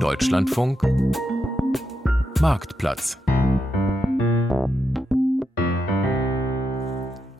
Deutschlandfunk Marktplatz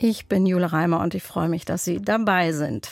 Ich bin Jule Reimer und ich freue mich, dass Sie dabei sind.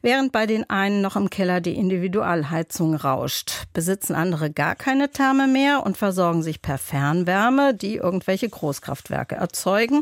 Während bei den einen noch im Keller die Individualheizung rauscht, besitzen andere gar keine Therme mehr und versorgen sich per Fernwärme, die irgendwelche Großkraftwerke erzeugen.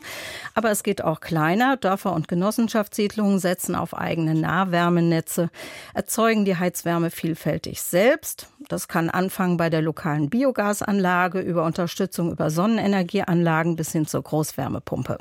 Aber es geht auch kleiner. Dörfer und Genossenschaftssiedlungen setzen auf eigene Nahwärmenetze, erzeugen die Heizwärme vielfältig selbst. Das kann anfangen bei der lokalen Biogasanlage über Unterstützung über Sonnenenergieanlagen bis hin zur Großwärmepumpe.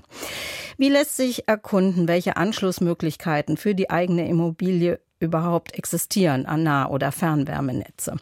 Wie lässt sich erkunden, welche Anschlussmöglichkeiten für die eigene Immobilie überhaupt existieren an Nah- oder Fernwärmenetze?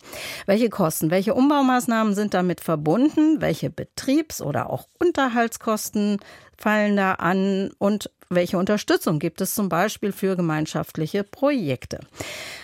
Welche Kosten, welche Umbaumaßnahmen sind damit verbunden? Welche Betriebs- oder auch Unterhaltskosten fallen da an? Und welche Unterstützung gibt es zum Beispiel für gemeinschaftliche Projekte?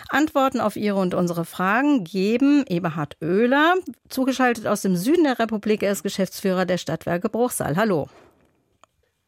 Antworten auf Ihre und unsere Fragen geben Eberhard Oehler, zugeschaltet aus dem Süden der Republik. Er ist Geschäftsführer der Stadtwerke Bruchsal. Hallo.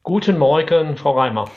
Guten Morgen, Frau Reimer.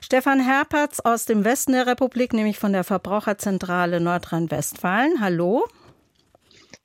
Stefan Herpertz aus dem Westen der Republik, nämlich von der Verbraucherzentrale Nordrhein-Westfalen. Hallo.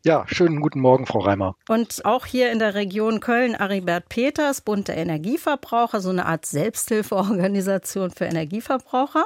Ja, schönen guten Morgen, Frau Reimer. Und auch hier in der Region Köln Aribert Peters, Bund der Energieverbraucher, so eine Art Selbsthilfeorganisation für Energieverbraucher.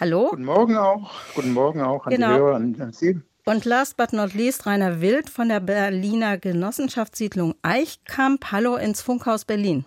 Hallo. Guten Morgen auch. Guten Morgen auch an genau. die Hörer, an, an Sie. Und last but not least Rainer Wild von der Berliner Genossenschaftssiedlung Eichkamp. Hallo ins Funkhaus Berlin.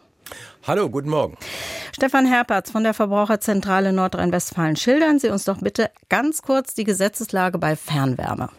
Hallo, guten Morgen. Stefan Herpertz von der Verbraucherzentrale Nordrhein-Westfalen. Schildern Sie uns doch bitte ganz kurz die Gesetzeslage bei Fernwärme.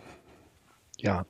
Ja,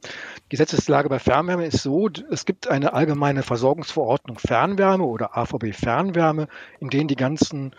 die Gesetzeslage bei Fernwärme ist so, es gibt eine allgemeine Versorgungsverordnung Fernwärme oder AVB Fernwärme, in denen die ganzen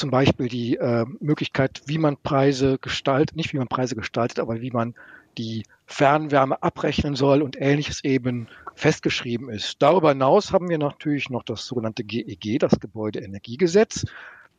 zum Beispiel die äh, Möglichkeit, wie man Preise gestaltet, nicht wie man Preise gestaltet, aber wie man die Fernwärme abrechnen soll und ähnliches eben festgeschrieben ist. Darüber hinaus haben wir natürlich noch das sogenannte GEG, e das Gebäudeenergiegesetz.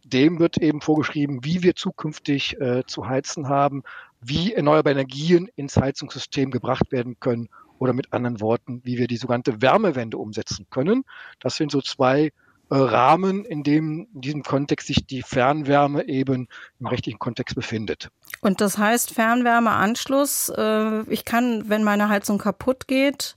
Dem wird eben vorgeschrieben, wie wir zukünftig äh, zu heizen haben, wie erneuerbare Energien ins Heizungssystem gebracht werden können oder mit anderen Worten, wie wir die sogenannte Wärmewende umsetzen können. Das sind so zwei Rahmen, in dem in diesem Kontext sich die Fernwärme eben im rechtlichen Kontext befindet. Und das heißt Fernwärmeanschluss. Äh, ich kann, wenn meine Heizung kaputt geht,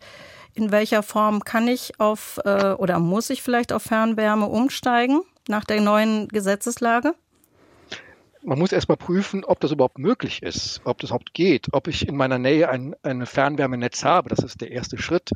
in welcher Form kann ich auf äh, oder muss ich vielleicht auf Fernwärme umsteigen nach der neuen Gesetzeslage? man muss erstmal prüfen, ob das überhaupt möglich ist, ob das überhaupt geht, ob ich in meiner Nähe ein, ein Fernwärmenetz habe. Das ist der erste Schritt.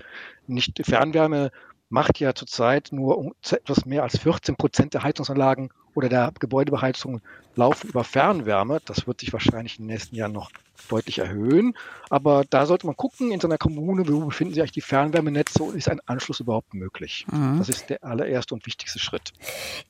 Nicht Fernwärme macht ja zurzeit nur etwas mehr als 14 Prozent der Heizungsanlagen oder der Gebäudebeheizung laufen über Fernwärme. Das wird sich wahrscheinlich in den nächsten Jahren noch deutlich erhöhen. Aber da sollte man gucken in seiner Kommune, wo befinden sich eigentlich die Fernwärmenetze und ist ein Anschluss überhaupt möglich? Mhm. Das ist der allererste und wichtigste Schritt.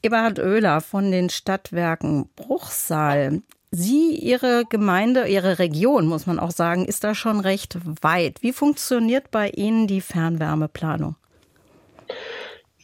Eberhard Oehler von den Stadtwerken Bruchsal. Sie, Ihre Gemeinde, Ihre Region, muss man auch sagen, ist da schon recht weit. Wie funktioniert bei Ihnen die Fernwärmeplanung?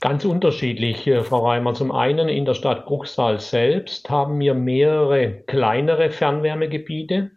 Ganz unterschiedlich, äh, Frau Reimer. Zum einen in der Stadt Bruchsal selbst haben wir mehrere kleinere Fernwärmegebiete.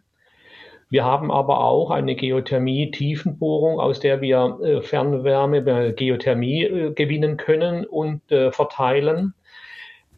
Wir haben aber auch eine Geothermie-Tiefenbohrung, aus der wir äh, Fernwärme bei Geothermie äh, gewinnen können und verteilen.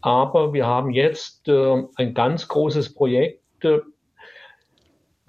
Aber wir haben jetzt ein ganz großes Projekt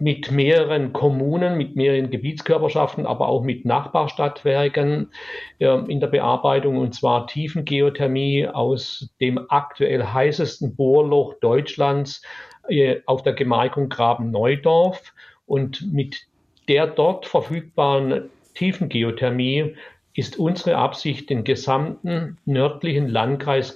mit mehreren Kommunen, mit mehreren Gebietskörperschaften, aber auch mit Nachbarstadtwerken äh, in der Bearbeitung, und zwar Tiefengeothermie aus dem aktuell heißesten Bohrloch Deutschlands äh, auf der Gemarkung Graben-Neudorf. Und mit der dort verfügbaren Tiefengeothermie ist unsere Absicht, den gesamten nördlichen Landkreis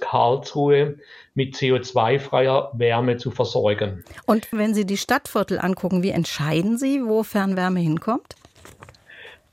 Karlsruhe mit CO2-freier Wärme zu versorgen. Und wenn Sie die Stadtviertel angucken, wie entscheiden Sie, wo Fernwärme hinkommt?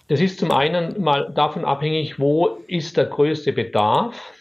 Das ist zum einen mal davon abhängig, wo ist der größte Bedarf.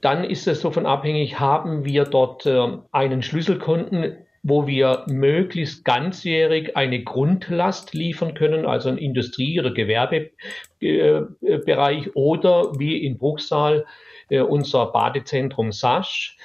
Dann ist es davon abhängig, haben wir dort äh, einen Schlüsselkunden, wo wir möglichst ganzjährig eine Grundlast liefern können, also ein Industrie- oder Gewerbebereich oder wie in Bruchsal äh, unser Badezentrum Sasch.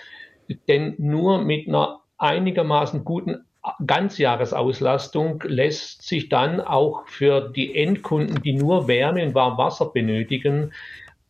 Denn nur mit einer einigermaßen guten Ganzjahresauslastung lässt sich dann auch für die Endkunden, die nur Wärme und Warmwasser benötigen,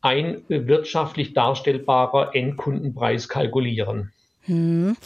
ein wirtschaftlich darstellbarer Endkundenpreis kalkulieren. Hm.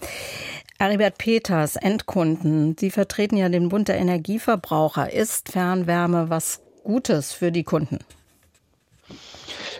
Aribert Peters, Endkunden. Sie vertreten ja den Bund der Energieverbraucher. Ist Fernwärme was Gutes für die Kunden?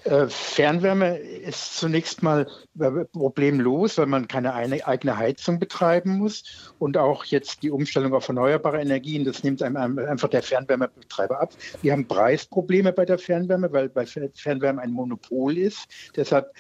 Äh, Fernwärme ist zunächst mal äh, problemlos, weil man keine eigene Heizung betreiben muss. Und auch jetzt die Umstellung auf erneuerbare Energien, das nimmt einem einfach der Fernwärmebetreiber ab. Wir haben Preisprobleme bei der Fernwärme, weil bei Fernwärme ein Monopol ist. Deshalb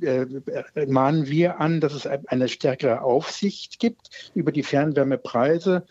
äh, mahnen wir an, dass es eine stärkere Aufsicht gibt über die Fernwärmepreise.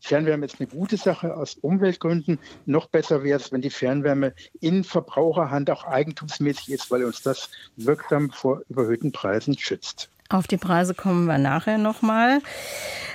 Fernwärme ist eine gute Sache aus Umweltgründen. Noch besser wäre es, wenn die Fernwärme in Verbraucherhand auch eigentumsmäßig ist, weil uns das wirksam vor überhöhten Preisen schützt. Auf die Preise kommen wir nachher nochmal.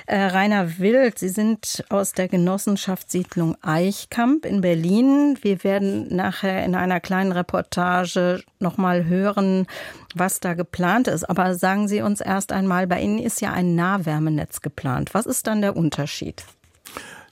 Äh, Rainer Wild, Sie sind aus der Genossenschaftssiedlung Eichkamp in Berlin. Wir werden nachher in einer kleinen Reportage nochmal hören, was da geplant ist. Aber sagen Sie uns erst einmal, bei Ihnen ist ja ein Nahwärmenetz geplant. Was ist dann der Unterschied?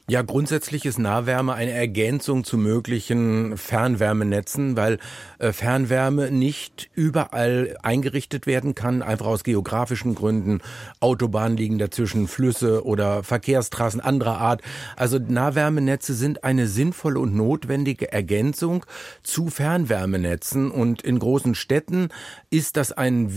Ja, grundsätzlich ist Nahwärme eine Ergänzung zu möglichen Fernwärmenetzen, weil äh, Fernwärme nicht überall eingerichtet werden kann, einfach aus geografischen Gründen. Autobahnen liegen dazwischen, Flüsse oder Verkehrstraßen anderer Art. Also Nahwärmenetze sind eine sinnvolle und notwendige Ergänzung zu Fernwärmenetzen und in großen Städten ist das ein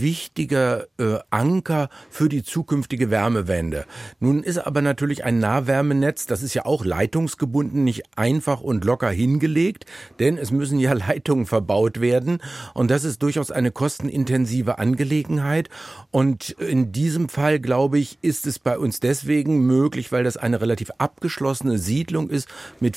wichtiger äh, Anker für die zukünftige Wärmewende. Nun ist aber natürlich ein Nahwärmenetz, das ist ja auch leitungsgebunden, nicht einfach und locker hingelegt, denn es müssen ja Leitungen verbaut werden. Und das ist durchaus eine kostenintensive Angelegenheit. Und in diesem Fall, glaube ich, ist es bei uns deswegen möglich, weil das eine relativ abgeschlossene Siedlung ist mit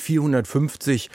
450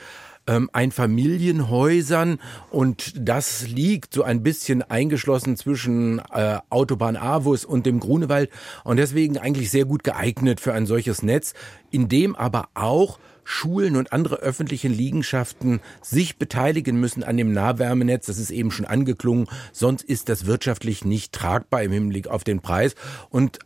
ähm, Einfamilienhäusern und das liegt so ein bisschen eingeschlossen zwischen äh, Autobahn Avus und dem Grunewald und deswegen eigentlich sehr gut geeignet für ein solches Netz, in dem aber auch Schulen und andere öffentliche Liegenschaften sich beteiligen müssen an dem Nahwärmenetz. Das ist eben schon angeklungen. Sonst ist das wirtschaftlich nicht tragbar im Hinblick auf den Preis. Und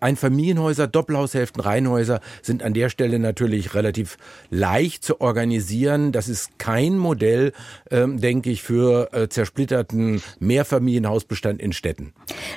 Einfamilienhäuser, Doppelhaushälften, Reihenhäuser sind an der Stelle natürlich relativ leicht zu organisieren. Das ist kein Modell, ähm, denke ich, für äh, zersplitterten Mehrfamilienhausbestand in Städten.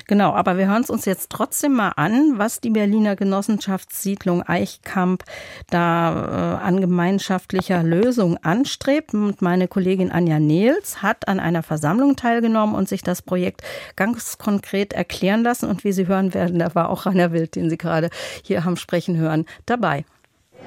Genau, aber wir hören es uns jetzt trotzdem mal an, was die Berliner Genossenschaftssiedlung Eichkamp da äh, an gemeinschaftlicher Lösung anstrebt. Und meine Kollegin Anja Nehls hat an einer Versammlung teilgenommen und sich das Projekt ganz konkret erklären lassen. Und wie Sie hören werden, da war auch Rainer Wild, den Sie gerade hier haben sprechen hören, dabei.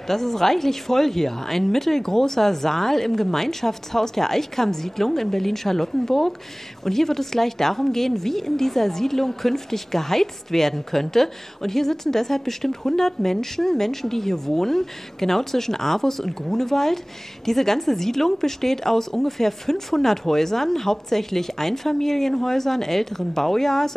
Das ist reichlich voll hier. Ein mittelgroßer Saal im Gemeinschaftshaus der Eichkamm-Siedlung in Berlin-Charlottenburg. Und hier wird es gleich darum gehen, wie in dieser Siedlung künftig geheizt werden könnte. Und hier sitzen deshalb bestimmt 100 Menschen, Menschen, die hier wohnen, genau zwischen Avus und Grunewald. Diese ganze Siedlung besteht aus ungefähr 500 Häusern, hauptsächlich Einfamilienhäusern älteren Baujahrs,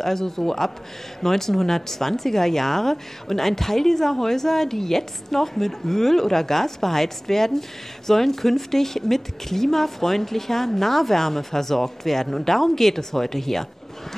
also so ab 1920er Jahre. Und ein Teil dieser Häuser, die jetzt noch mit Öl Öl oder Gas beheizt werden, sollen künftig mit klimafreundlicher Nahwärme versorgt werden. Und darum geht es heute hier.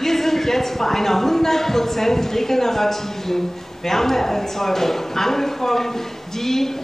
Wir sind jetzt bei einer 100% regenerativen Wärmeerzeugung angekommen, die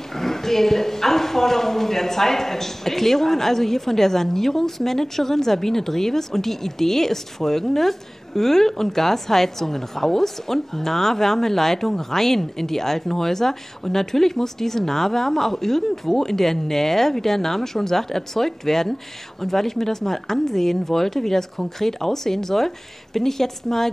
den Anforderungen der Zeit entspricht. Erklärungen also hier von der Sanierungsmanagerin Sabine Dreves. Und die Idee ist folgende. Öl- und Gasheizungen raus und Nahwärmeleitung rein in die alten Häuser. Und natürlich muss diese Nahwärme auch irgendwo in der Nähe, wie der Name schon sagt, erzeugt werden. Und weil ich mir das mal ansehen wollte, wie das konkret aussehen soll, bin ich jetzt mal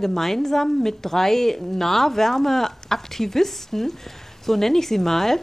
gemeinsam mit drei Nahwärmeaktivisten, so nenne ich sie mal,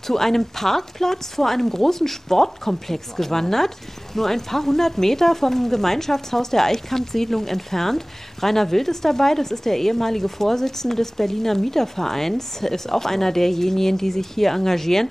zu einem Parkplatz vor einem großen Sportkomplex gewandert, nur ein paar hundert Meter vom Gemeinschaftshaus der Eichkamp-Siedlung entfernt. Rainer Wild ist dabei, das ist der ehemalige Vorsitzende des Berliner Mietervereins, ist auch einer derjenigen, die sich hier engagieren.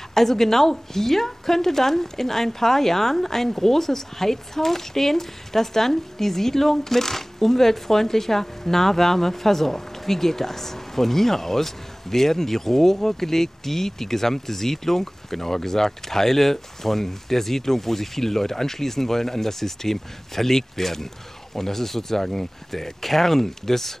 Also genau hier könnte dann in ein paar Jahren ein großes Heizhaus stehen, das dann die Siedlung mit umweltfreundlicher Nahwärme versorgt. Wie geht das? Von hier aus werden die Rohre gelegt, die die gesamte Siedlung, genauer gesagt Teile von der Siedlung, wo sich viele Leute anschließen wollen an das System, verlegt werden. Und das ist sozusagen der Kern des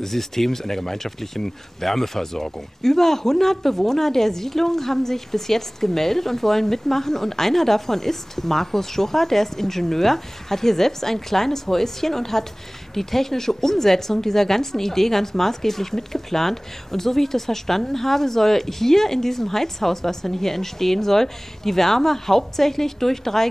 Systems einer gemeinschaftlichen Wärmeversorgung. Über 100 Bewohner der Siedlung haben sich bis jetzt gemeldet und wollen mitmachen. Und einer davon ist Markus Schucher, der ist Ingenieur, hat hier selbst ein kleines Häuschen und hat die technische Umsetzung dieser ganzen Idee ganz maßgeblich mitgeplant. Und so wie ich das verstanden habe, soll hier in diesem Heizhaus, was dann hier entstehen soll, die Wärme hauptsächlich durch drei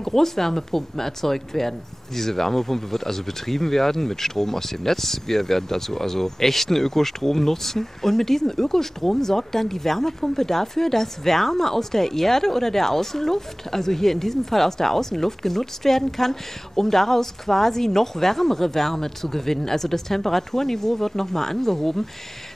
Großwärmepumpen erzeugt werden. Diese Wärmepumpe wird also betrieben werden mit Strom aus dem Netz. Wir werden dazu also echten Ökostrom nutzen. Und mit diesem Ökostrom sorgt dann die Wärmepumpe dafür, dass Wärme aus der Erde oder der Außenluft, also hier in diesem Fall aus der Außenluft, genutzt werden kann, um daraus quasi noch wärmere Wärme zu gewinnen. Also das Temperaturniveau wird nochmal angehoben.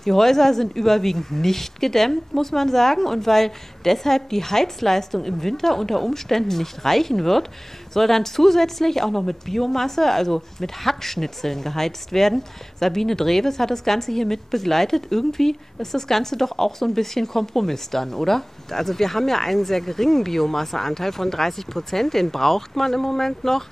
Die Häuser sind überwiegend nicht gedämmt, muss man sagen. Und weil deshalb die Heizleistung im Winter unter Umständen nicht reichen wird, soll dann zusätzlich auch noch mit Biomasse, also mit Hackschnitzeln geheizt werden. Sabine Dreves hat das Ganze hier mit begleitet. Irgendwie ist das Ganze doch auch so ein bisschen Kompromiss dann, oder? Also wir haben ja einen sehr geringen Biomasseanteil von 30 Prozent. Den braucht man im Moment noch,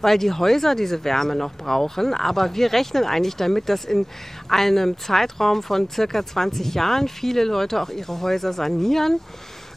weil die Häuser diese Wärme noch brauchen. Aber wir rechnen eigentlich damit, dass in einem Zeitraum von circa 20 Jahren viele Leute auch ihre Häuser sanieren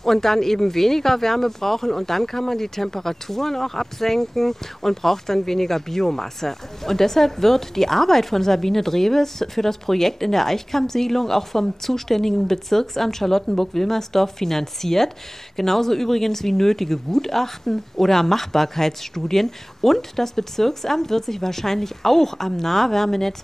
und dann eben weniger Wärme brauchen und dann kann man die Temperaturen auch absenken und braucht dann weniger Biomasse. Und deshalb wird die Arbeit von Sabine Dreves für das Projekt in der Eichkamp-Siedlung auch vom zuständigen Bezirksamt Charlottenburg-Wilmersdorf finanziert. Genauso übrigens wie nötige Gutachten oder Machbarkeitsstudien. Und das Bezirksamt wird sich wahrscheinlich auch am Nahwärmenetz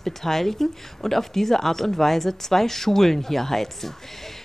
beteiligen und auf diese Art und Weise zwei Schulen hier heizen.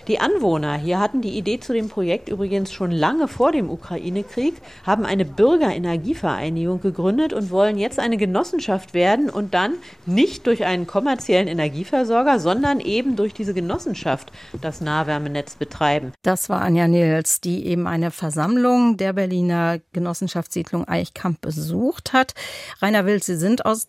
Die Anwohner hier hatten die Idee zu dem Projekt übrigens schon lange vor dem Ukraine-Krieg, haben eine Bürgerenergievereinigung gegründet und wollen jetzt eine Genossenschaft werden und dann nicht durch einen kommerziellen Energieversorger, sondern eben durch diese Genossenschaft das Nahwärmenetz betreiben. Das war Anja Nils, die eben eine Versammlung der Berliner Genossenschaftssiedlung Eichkamp besucht hat. Rainer Wild, Sie sind aus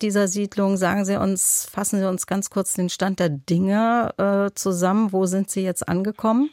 dieser Siedlung. Sagen Sie uns, fassen Sie uns ganz kurz den Stand der Dinge äh, zusammen. Wo sind Sie jetzt angekommen? Angekommen?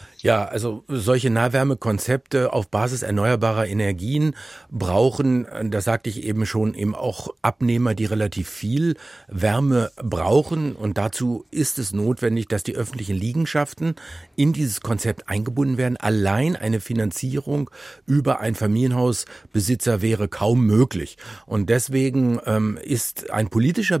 Ja, also solche Nahwärmekonzepte auf Basis erneuerbarer Energien brauchen, das sagte ich eben schon, eben auch Abnehmer, die relativ viel Wärme brauchen. Und dazu ist es notwendig, dass die öffentlichen Liegenschaften in dieses Konzept eingebunden werden. Allein eine Finanzierung über ein Familienhausbesitzer wäre kaum möglich. Und deswegen ähm, ist ein politischer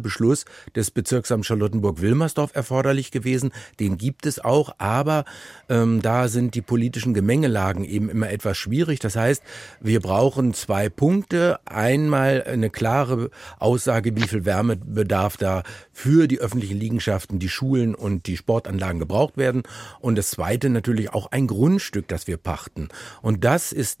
Beschluss des Bezirksamts Charlottenburg-Wilmersdorf erforderlich gewesen. Den gibt es auch, aber ähm, da sind die politischen Gemengelagen eben immer etwas schwierig. Das heißt, wir brauchen zwei Punkte. Einmal eine klare Aussage, wie viel Wärmebedarf da für die öffentlichen Liegenschaften, die Schulen und die Sportanlagen gebraucht werden. Und das zweite natürlich auch ein Grundstück, das wir pachten. Und das ist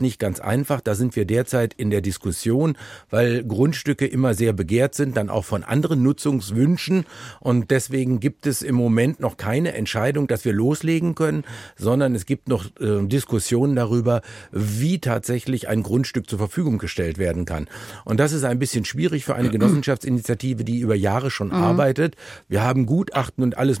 nicht ganz einfach. Da sind wir derzeit in der Diskussion, weil Grundstücke immer sehr begehrt sind, dann auch von anderen Nutzungswünschen. Und deswegen gibt es im Moment noch keine Entscheidung, dass wir loslegen können, sondern sondern es gibt noch äh, Diskussionen darüber, wie tatsächlich ein Grundstück zur Verfügung gestellt werden kann. Und das ist ein bisschen schwierig für eine Genossenschaftsinitiative, die über Jahre schon mhm. arbeitet. Wir haben Gutachten und alles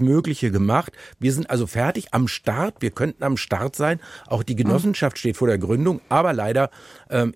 Mögliche gemacht. Wir sind also fertig am Start. Wir könnten am Start sein. Auch die Genossenschaft mhm. steht vor der Gründung. Aber leider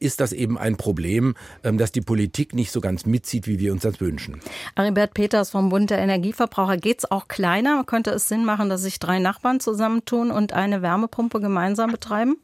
ist das eben ein Problem, ähm, dass die Politik nicht so ganz mitzieht, wie wir uns das wünschen. Aribert Peters vom Bund der Energieverbraucher. Geht es auch kleiner? Könnte es Sinn machen, dass sich drei Nachbarn zusammentun und ein eine Wärmepumpe gemeinsam betreiben?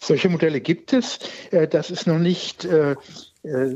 Solche Modelle gibt es. Äh, das ist noch nicht äh,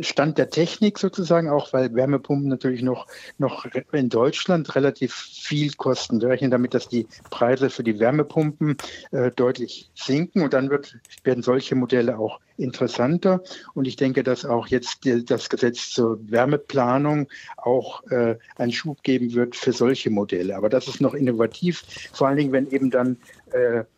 Stand der Technik sozusagen, auch weil Wärmepumpen natürlich noch, noch in Deutschland relativ viel kosten. Wir rechnen damit, dass die Preise für die Wärmepumpen äh, deutlich sinken und dann wird, werden solche Modelle auch interessanter. Und ich denke, dass auch jetzt das Gesetz zur Wärmeplanung auch äh, einen Schub geben wird für solche Modelle. Aber das ist noch innovativ, vor allen Dingen, wenn eben dann äh,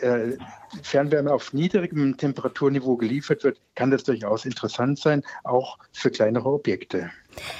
äh, Fernwärme auf niedrigem Temperaturniveau geliefert wird, kann das durchaus interessant sein, auch für kleinere Objekte.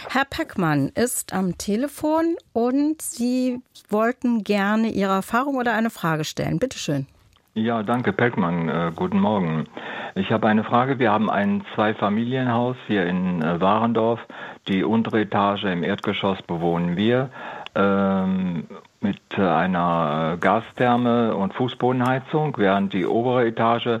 Herr Peckmann ist am Telefon und Sie wollten gerne Ihre Erfahrung oder eine Frage stellen. Bitte schön. Ja, danke, Peckmann. Äh, guten Morgen. Ich habe eine Frage. Wir haben ein Zweifamilienhaus hier in äh, Warendorf. Die untere Etage im Erdgeschoss bewohnen wir. Ähm, mit äh, einer Gastherme und Fußbodenheizung, während die obere Etage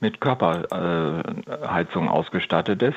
mit Körperheizung ausgestattet ist.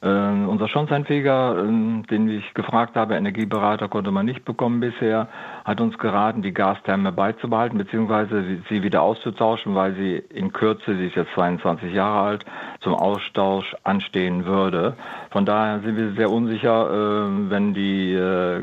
Äh, unser Schornsteinfeger, äh, den ich gefragt habe, Energieberater konnte man nicht bekommen bisher, hat uns geraten, die Gastherme beizubehalten bzw. sie wieder auszutauschen, weil sie in Kürze, sie ist jetzt 22 Jahre alt, zum Austausch anstehen würde. Von daher sind wir sehr unsicher, äh, wenn die äh,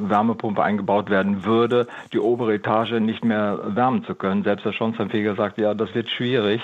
Wärmepumpe eingebaut werden würde, die obere Etage nicht mehr wärmen zu können. Selbst der Schornsteinfeger sagt, ja, das wird schwierig.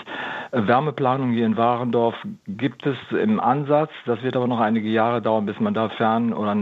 Äh, Wärmeplanung hier in Warendorf gibt es im Ansatz. Das wird aber noch einige Jahre dauern, bis man da Fern- oder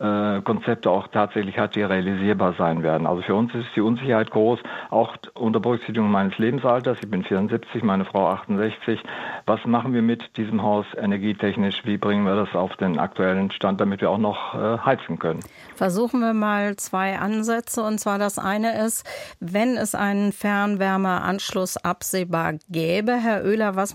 Nahwärmekonzepte auch tatsächlich hat, die realisierbar sein werden. Also für uns ist die Unsicherheit groß, auch unter Berücksichtigung meines Lebensalters. Ich bin 74, meine Frau 68. Was machen wir mit diesem Haus energietechnisch? Wie bringen wir das auf den aktuellen Stand, damit wir auch noch äh, heizen können? Versuchen wir mal zwei Ansätze. Und zwar das eine ist, wenn es einen Fernwärmeanschluss absehbar gäbe, Herr Oehler, was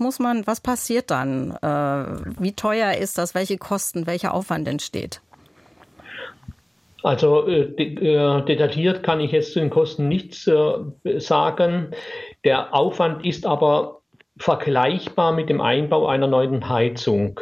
muss man, was passiert dann? Äh, wie teuer ist das? Welche Kosten, welcher Aufwand entsteht? Also äh, äh, detailliert kann ich jetzt zu den Kosten nichts äh, sagen. Der Aufwand ist aber vergleichbar mit dem Einbau einer neuen Heizung.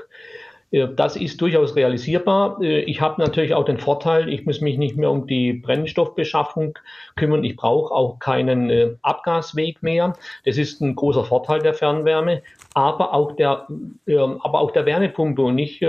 Äh, das ist durchaus realisierbar. Äh, ich habe natürlich auch den Vorteil, ich muss mich nicht mehr um die Brennstoffbeschaffung kümmern. Ich brauche auch keinen Abgasweg mehr. Das ist ein großer Vorteil der Fernwärme, aber auch der, aber auch der Wärmepumpe. Und ich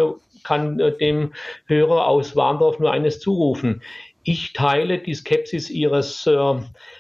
kann äh, dem Hörer aus Warndorf nur eines zurufen. Ich teile die Skepsis Ihres äh,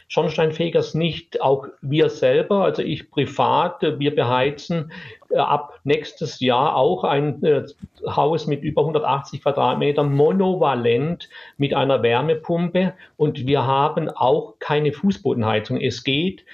Schornsteinfegers nicht, auch wir selber, also ich privat, äh, wir beheizen äh, ab nächstes Jahr auch ein äh, Haus mit über 180 Quadratmetern monovalent mit einer Wärmepumpe und wir haben auch keine Fußbodenheizung. Es geht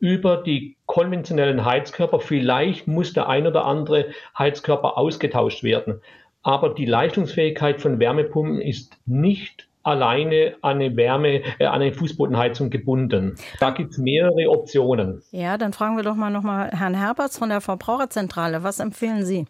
über die konventionellen Heizkörper. Vielleicht muss der ein oder andere Heizkörper ausgetauscht werden aber die Leistungsfähigkeit von Wärmepumpen ist nicht alleine an eine Wärme, äh, an eine Fußbodenheizung gebunden. Da gibt es mehrere Optionen. Ja, dann fragen wir doch mal nochmal Herrn Herberts von der Verbraucherzentrale. Was empfehlen Sie?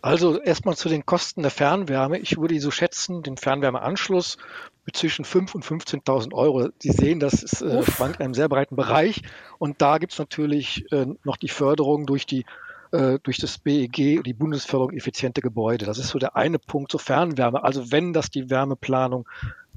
Also erstmal zu den Kosten der Fernwärme. Ich würde so schätzen, den Fernwärmeanschluss mit zwischen 5.000 und 15.000 Euro. Sie sehen, das ist äh, schwankt in einem sehr breiten Bereich. Und da gibt es natürlich äh, noch die Förderung durch die äh, durch das BEG, die Bundesförderung effiziente Gebäude. Das ist so der eine Punkt zur Fernwärme. Also wenn das die Wärmeplanung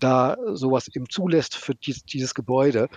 da sowas eben zulässt für dies, dieses Gebäude.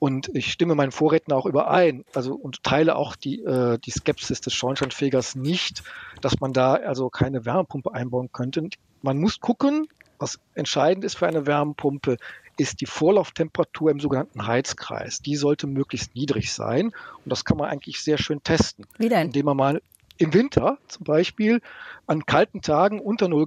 Und ich stimme meinen Vorredner auch überein, also und teile auch die, äh, die Skepsis des Schornsteinfegers nicht, dass man da also keine Wärmepumpe einbauen könnte. Man muss gucken, was entscheidend ist für eine Wärmepumpe, ist die Vorlauftemperatur im sogenannten Heizkreis. Die sollte möglichst niedrig sein. Und das kann man eigentlich sehr schön testen. Wie denn? Indem man mal im Winter zum Beispiel an kalten Tagen unter 0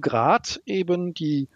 Grad eben die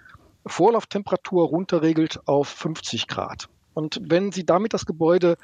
Vorlauftemperatur runterregelt auf 50 Grad. Und wenn Sie damit das Gebäude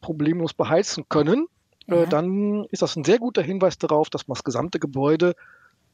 problemlos beheizen können, äh, ja. äh, dann ist das ein sehr guter Hinweis darauf, dass man das gesamte Gebäude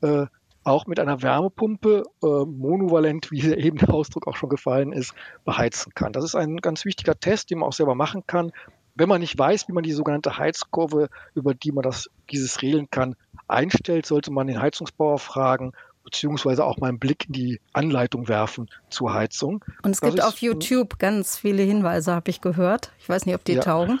äh, auch mit einer Wärmepumpe äh, monovalent, wie eben der Ausdruck auch schon gefallen ist, beheizen kann. Das ist ein ganz wichtiger Test, den man auch selber machen kann. Wenn man nicht weiß, wie man die sogenannte Heizkurve, über die man das, dieses regeln kann, einstellt, sollte man den Heizungsbauer fragen beziehungsweise auch mal einen Blick in die Anleitung werfen zur Heizung. Und es das gibt auf YouTube ganz viele Hinweise, habe ich gehört. Ich weiß nicht, ob die ja. taugen.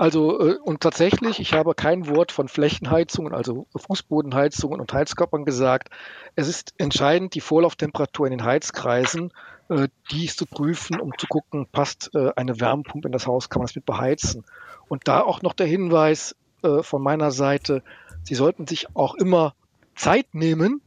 Also, äh, und tatsächlich, ich habe kein Wort von Flächenheizungen, also Fußbodenheizungen und Heizkörpern gesagt. Es ist entscheidend, die Vorlauftemperatur in den Heizkreisen, äh, dies zu prüfen, um zu gucken, passt äh, eine Wärmepumpe in das Haus, kann man es mit beheizen. Und da auch noch der Hinweis von meiner Seite, Sie sollten sich auch immer Zeit nehmen,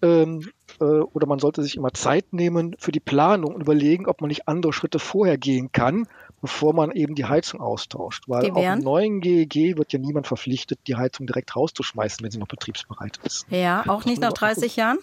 ähm, äh, oder man sollte sich immer Zeit nehmen für die Planung und überlegen, ob man nicht andere Schritte vorher gehen kann, bevor man eben die Heizung austauscht. Weil auch im neuen GEG wird ja niemand verpflichtet, die Heizung direkt rauszuschmeißen, wenn sie noch betriebsbereit ist. Ja, auch nicht nach 30 Jahren?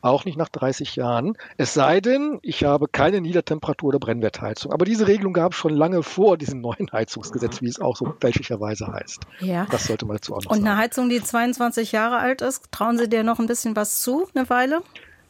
Auch nicht nach 30 Jahren. Es sei denn, ich habe keine Niedertemperatur- oder Brennwertheizung. Aber diese Regelung gab es schon lange vor diesem neuen Heizungsgesetz, wie es auch so fälschlicherweise heißt. Ja. Das sollte man dazu auch noch Und eine Heizung, die 22 Jahre alt ist, trauen Sie dir noch ein bisschen was zu, eine Weile?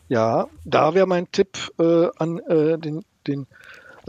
Ja, da wäre mein Tipp äh, an äh, den, den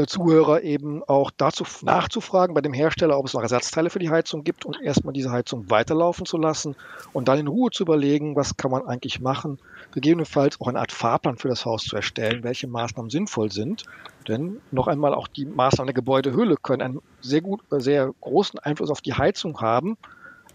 Zuhörer eben auch dazu nachzufragen bei dem Hersteller, ob es noch Ersatzteile für die Heizung gibt und erstmal diese Heizung weiterlaufen zu lassen und dann in Ruhe zu überlegen, was kann man eigentlich machen, gegebenenfalls auch eine Art Fahrplan für das Haus zu erstellen, welche Maßnahmen sinnvoll sind. Denn noch einmal auch die Maßnahmen der Gebäudehülle können einen sehr gut, sehr großen Einfluss auf die Heizung haben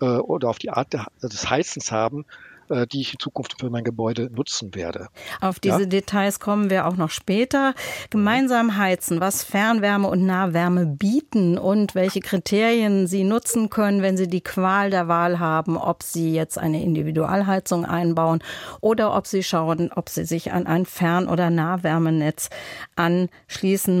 äh, oder auf die Art des Heizens haben, äh, die ich in Zukunft für mein Gebäude nutzen werde. Auf diese ja? Details kommen wir auch noch später. Gemeinsam heizen, was Fernwärme und Nahwärme bieten und welche Kriterien Sie nutzen können, wenn Sie die Qual der Wahl haben, ob Sie jetzt eine Individualheizung einbauen oder ob Sie schauen, ob Sie sich an ein Fern- oder Nahwärmenetz anschließen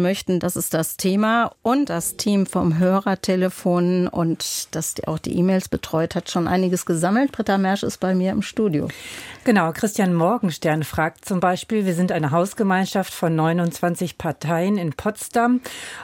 möchten. Das ist das Thema. Und das Team vom Hörertelefon und das auch die E-Mails betreut hat, schon einiges gesammelt. Britta Mersch ist bei mir im Studio. Studio. Genau, Christian Morgenstern fragt zum Beispiel, wir sind eine Hausgemeinschaft von 29 Parteien in Potsdam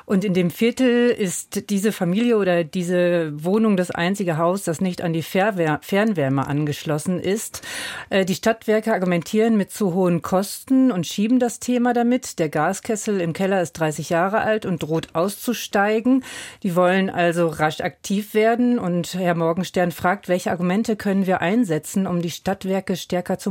und in dem Viertel ist diese Familie oder diese Wohnung das einzige Haus, das nicht an die Fernwärme angeschlossen ist. Äh, die Stadtwerke argumentieren mit zu hohen Kosten und schieben das Thema damit. Der Gaskessel im Keller ist 30 Jahre alt und droht auszusteigen. Die wollen also rasch aktiv werden und Herr Morgenstern fragt, welche Argumente können wir einsetzen, um die Stadtwerke stärker zu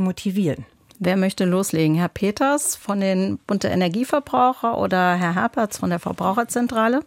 motivieren. Wer möchte loslegen? Herr Peters von den Bund der Energieverbraucher oder Herr Herpertz von der Verbraucherzentrale?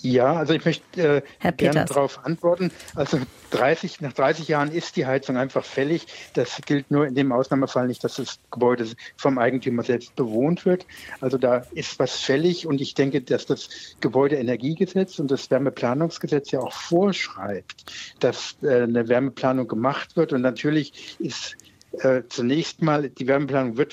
Ja, also ich möchte äh, gerne darauf antworten. Also 30, nach 30 Jahren ist die Heizung einfach fällig. Das gilt nur in dem Ausnahmefall nicht, dass das Gebäude vom Eigentümer selbst bewohnt wird. Also da ist was fällig und ich denke, dass das Gebäudeenergiegesetz und das Wärmeplanungsgesetz ja auch vorschreibt, dass äh, eine Wärmeplanung gemacht wird. Und natürlich ist äh, zunächst mal, die Wärmeplanung wird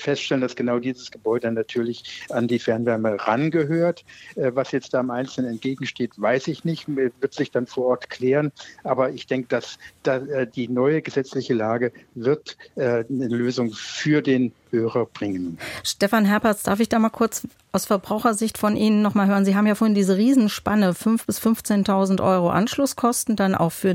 feststellen, dass genau dieses Gebäude natürlich an die Fernwärme rangehört. Äh, was jetzt da am Einzelnen entgegensteht, weiß ich nicht, wird sich dann vor Ort klären. Aber ich denke, dass da, äh, die neue gesetzliche Lage wird äh, eine Lösung für den Hörer bringen. Stefan Herpertz, darf ich da mal kurz aus Verbrauchersicht von Ihnen noch mal hören? Sie haben ja vorhin diese Riesenspanne, 5.000 bis 15.000 Euro Anschlusskosten, dann auch für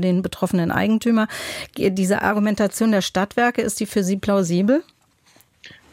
den betroffenen Eigentümer. Diese Argumentation der Stadtwerke, ist die für Sie plausibel?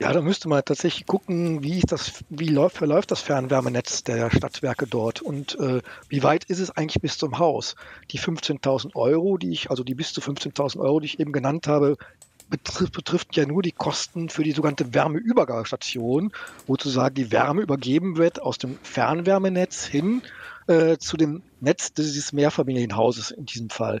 Ja, da müsste man tatsächlich gucken, wie, das, wie läuft, verläuft das Fernwärmenetz der Stadtwerke dort und äh, wie weit ist es eigentlich bis zum Haus? Die 15.000 Euro, die ich, also die bis zu 15.000 Euro, die ich eben genannt habe, betrifft, betrifft ja nur die Kosten für die sogenannte Wärmeübergangsstation, wo sozusagen die Wärme übergeben wird aus dem Fernwärmenetz hin äh, zu dem Netz dieses Mehrfamilienhauses in diesem Fall.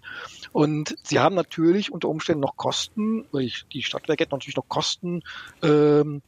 Und sie haben natürlich unter Umständen noch Kosten, die Stadtwerke hätten natürlich noch Kosten, ähm,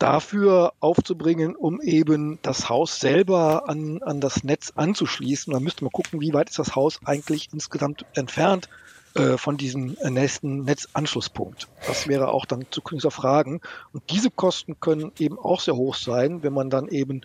dafür aufzubringen, um eben das Haus selber an, an das Netz anzuschließen. Da müsste man gucken, wie weit ist das Haus eigentlich insgesamt entfernt äh, von diesem nächsten Netzanschlusspunkt. Das wäre auch dann zukünftiger Fragen. Und diese Kosten können eben auch sehr hoch sein, wenn man dann eben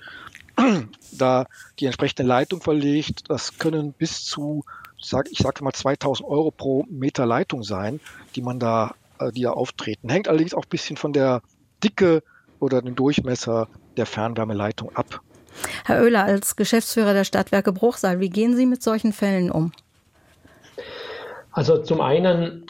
da die entsprechende Leitung verlegt. Das können bis zu, sag, ich sage mal, 2000 Euro pro Meter Leitung sein, die man da, äh, die da auftreten. Hängt allerdings auch ein bisschen von der Dicke oder dem Durchmesser der Fernwärmeleitung ab. Herr Oehler, als Geschäftsführer der Stadtwerke Bruchsal, wie gehen Sie mit solchen Fällen um? Also zum einen,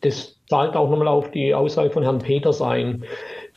das zahlt auch nochmal auf die Aussage von Herrn Peters ein.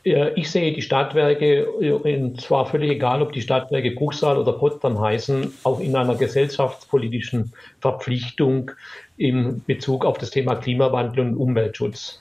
Ich sehe die Stadtwerke, und zwar völlig egal, ob die Stadtwerke Bruchsal oder Potsdam heißen, auch in einer gesellschaftspolitischen Verpflichtung im Bezug auf das Thema Klimawandel und Umweltschutz.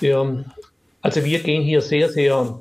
Also wir gehen hier sehr, sehr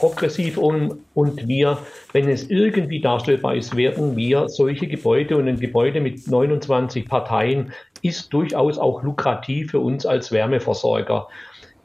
progressiv um und wir, wenn es irgendwie darstellbar ist, werden wir solche Gebäude und ein Gebäude mit 29 Parteien ist durchaus auch lukrativ für uns als Wärmeversorger.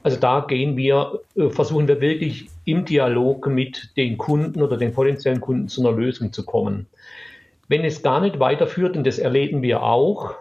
Also da gehen wir, äh, versuchen wir wirklich im Dialog mit den Kunden oder den potenziellen Kunden zu einer Lösung zu kommen. Wenn es gar nicht weiterführt, und das erleben wir auch,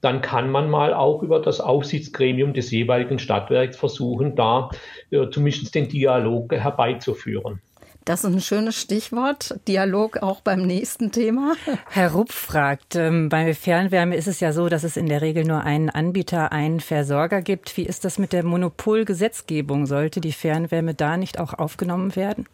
dann kann man mal auch über das Aufsichtsgremium des jeweiligen Stadtwerks versuchen, da äh, zumindest den Dialog herbeizuführen. Das ist ein schönes Stichwort. Dialog auch beim nächsten Thema. Herr Rupp fragt, ähm, bei Fernwärme ist es ja so, dass es in der Regel nur einen Anbieter, einen Versorger gibt. Wie ist das mit der Monopolgesetzgebung? Sollte die Fernwärme da nicht auch aufgenommen werden?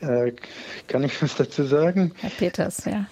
Äh, kann ich was dazu sagen? Herr Peters, ja.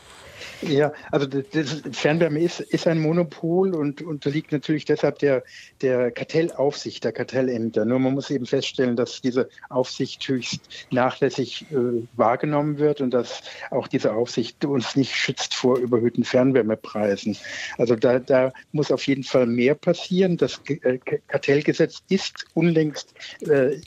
Ja, also das Fernwärme ist, ist ein Monopol und unterliegt natürlich deshalb der, der Kartellaufsicht, der Kartellämter. Nur man muss eben feststellen, dass diese Aufsicht höchst nachlässig äh, wahrgenommen wird und dass auch diese Aufsicht uns nicht schützt vor überhöhten Fernwärmepreisen. Also da, da muss auf jeden Fall mehr passieren. Das äh, Kartellgesetz ist unlängst äh,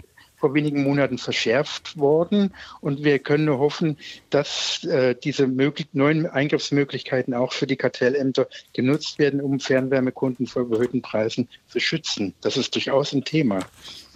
vor wenigen Monaten verschärft worden. Und wir können nur hoffen, dass äh, diese neuen Eingriffsmöglichkeiten auch für die Kartellämter genutzt werden, um Fernwärmekunden vor überhöhten Preisen zu schützen. Das ist durchaus ein Thema.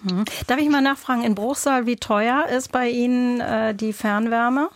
Hm. Darf ich mal nachfragen, in Bruchsal, wie teuer ist bei Ihnen äh, die Fernwärme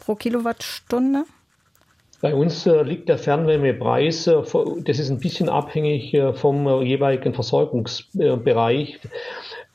pro Kilowattstunde? Bei uns äh, liegt der Fernwärmepreis, äh, das ist ein bisschen abhängig äh, vom jeweiligen Versorgungsbereich.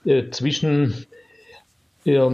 Äh, zwischen äh,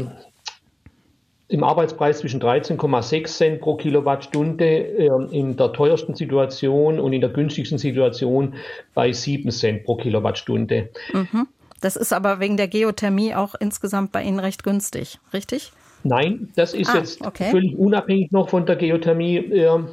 im Arbeitspreis zwischen 13,6 Cent pro Kilowattstunde äh, in der teuersten Situation und in der günstigsten Situation bei 7 Cent pro Kilowattstunde. Mhm. Das ist aber wegen der Geothermie auch insgesamt bei Ihnen recht günstig, richtig? Nein, das ist ah, jetzt okay. völlig unabhängig noch von der Geothermie. Äh,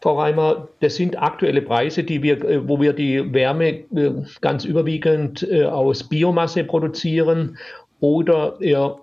Frau Reimer, das sind aktuelle Preise, die wir, äh, wo wir die Wärme äh, ganz überwiegend äh, aus Biomasse produzieren oder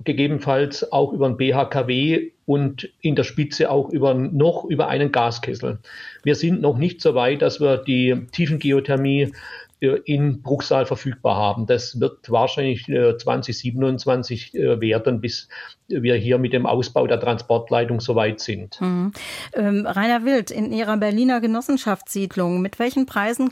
gegebenenfalls auch über ein BHKW und in der Spitze auch über, noch über einen Gaskessel. Wir sind noch nicht so weit, dass wir die Tiefengeothermie in Bruchsal verfügbar haben. Das wird wahrscheinlich 2027 äh, äh, werden, bis wir hier mit dem Ausbau der Transportleitung soweit sind. Mhm. Rainer Wild, in Ihrer Berliner Genossenschaftssiedlung, mit welchen Preisen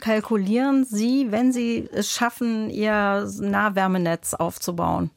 kalkulieren Sie, wenn Sie es schaffen, Ihr Nahwärmenetz aufzubauen?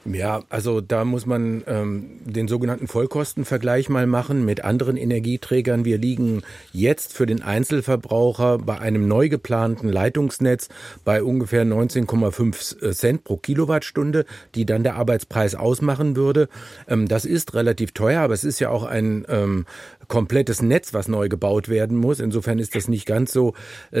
Ja, also da muss man ähm, den sogenannten Vollkostenvergleich mal machen mit anderen Energieträgern. Wir liegen jetzt für den Einzelverbraucher bei einem neu geplanten Leitungsnetz bei ungefähr 19,5 Cent pro Kilowattstunde, die dann der Arbeitspreis ausmachen würde. Ähm, das ist relativ teuer, aber es ist ja auch ein ähm, komplettes Netz, was neu gebaut werden muss. Insofern ist das nicht ganz so äh,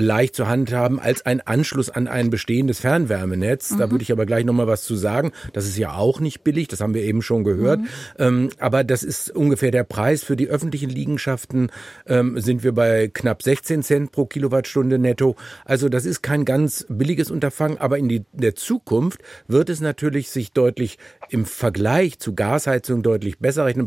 leicht zu handhaben als ein Anschluss an ein bestehendes Fernwärmenetz. Mhm. Da würde ich aber gleich nochmal was zu sagen. Das ist ja auch nicht billig, das haben wir eben schon gehört. Mhm. Ähm, aber das ist ungefähr der Preis für die öffentlichen Liegenschaften. Ähm, sind wir bei knapp 16 Cent pro Kilowattstunde netto. Also das ist kein ganz billiges Unterfangen, aber in die, der Zukunft wird es natürlich sich deutlich im Vergleich zu Gasheizung deutlich besser rechnen,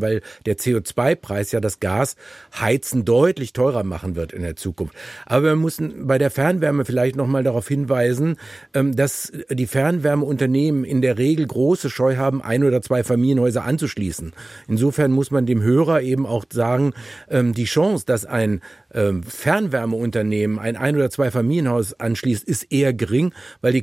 weil der CO2-Preis ja das Gasheizen deutlich teurer machen wird in der Zukunft. Aber wir müssen bei der Fernwärme vielleicht noch mal darauf hinweisen, ähm, dass die Fernwärmeunternehmen in der Regel große Scheu haben, ein oder zwei Familienhäuser anzuschließen. Insofern muss man dem Hörer eben auch sagen, ähm, die Chance, dass ein ähm, Fernwärmeunternehmen ein ein oder zwei Familienhaus anschließt, ist eher gering, weil die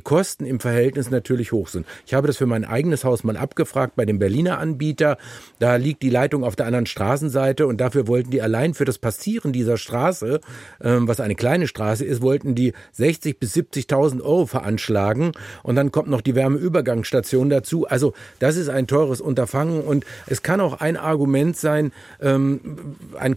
Kosten im Verhältnis natürlich hoch sind. Ich habe das für mein eigenes Haus mal abgefragt bei dem Berliner Anbieter. Da liegt die Leitung auf der anderen Straßenseite und dafür wollten die allein für das Passieren dieser Straße, ähm, was eine kleine Straße ist, wollten die 60 bis 70.000 Euro veranschlagen und dann kommt noch die Wärmeübergangsstation dazu. Also das ist ein teures Unterfangen und es kann auch ein Argument sein, ähm, ein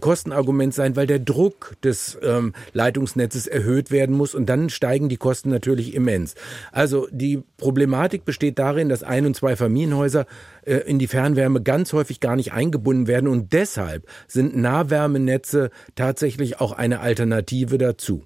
Kostenargument sein, weil der Druck des ähm, Leitungsnetzes erhöht werden muss und dann steigen die Kosten natürlich immens. Also die Problematik besteht darin, dass ein und zwei Familienhäuser äh, in die Fernwärme ganz häufig gar nicht eingebunden werden und deshalb sind Nahwärmenetze tatsächlich auch eine Alternative dazu.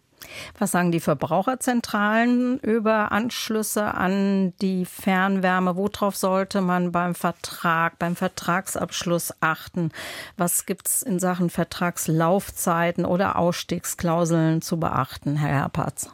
Was sagen die Verbraucherzentralen über Anschlüsse an die Fernwärme? Worauf sollte man beim Vertrag, beim Vertragsabschluss achten? Was gibt es in Sachen Vertragslaufzeiten oder Ausstiegsklauseln zu beachten, Herr Herpatz?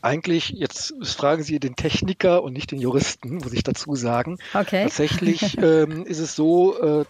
Eigentlich, jetzt fragen Sie den Techniker und nicht den Juristen, muss ich dazu sagen. Okay. Tatsächlich ähm, ist es so, äh,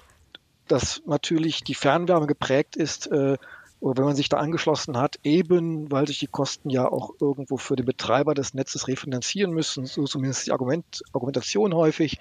dass natürlich die Fernwärme geprägt ist äh, oder wenn man sich da angeschlossen hat, eben weil sich die Kosten ja auch irgendwo für den Betreiber des Netzes refinanzieren müssen, so zumindest die Argument, Argumentation häufig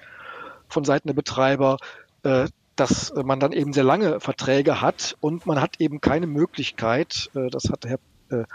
von Seiten der Betreiber, äh, dass man dann eben sehr lange Verträge hat und man hat eben keine Möglichkeit, äh, das hat Herr, äh,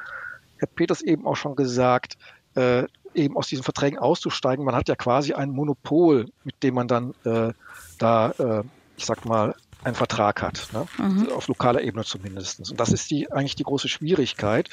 Herr Peters eben auch schon gesagt, äh, eben aus diesen Verträgen auszusteigen. Man hat ja quasi ein Monopol, mit dem man dann äh, da, äh, ich sag mal, einen Vertrag hat, ne? mhm. auf lokaler Ebene zumindest. Und das ist die, eigentlich die große Schwierigkeit.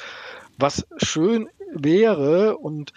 Was schön wäre und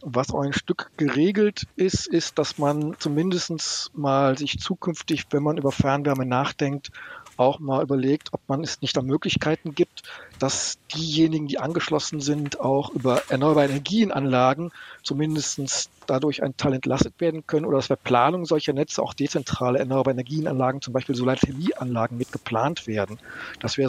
was auch ein Stück geregelt ist, ist, dass man zumindest mal sich zukünftig, wenn man über Fernwärme nachdenkt, auch mal überlegt, ob man es nicht da Möglichkeiten gibt, dass diejenigen, die angeschlossen sind, auch über erneuerbare Energienanlagen zumindest dadurch ein Teil entlastet werden können oder dass bei Planung solcher Netze auch dezentrale erneuerbare Energienanlagen, zum Beispiel Solarthermieanlagen mit geplant werden. Das wäre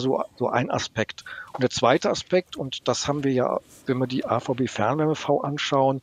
so, so ein Aspekt. Und der zweite Aspekt, und das haben wir ja, wenn wir die AVB Fernwärme V anschauen,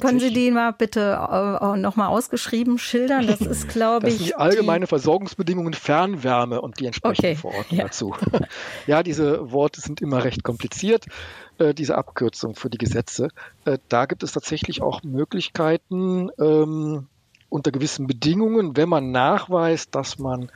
können Sie die mal bitte äh, nochmal ausgeschrieben schildern? Das ist, glaube ich. Das sind die allgemeine die... Versorgungsbedingungen Fernwärme und die entsprechenden okay. Verordnung ja. dazu. ja, diese Worte sind immer recht kompliziert, äh, diese Abkürzung für die Gesetze. Äh, da gibt es tatsächlich auch Möglichkeiten, ähm, unter gewissen Bedingungen, wenn man nachweist, dass man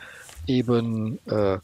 eben äh,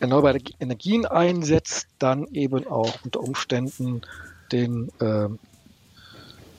erneuerbare Energien einsetzt, dann eben auch unter Umständen den äh,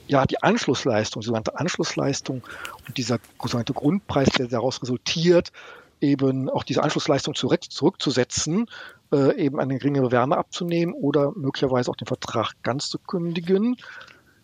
ja, die Anschlussleistung, sogenannte Anschlussleistung und dieser sogenannte Grundpreis, der daraus resultiert, eben auch diese Anschlussleistung zurück, zurückzusetzen, äh, eben eine geringere Wärme abzunehmen oder möglicherweise auch den Vertrag ganz zu kündigen.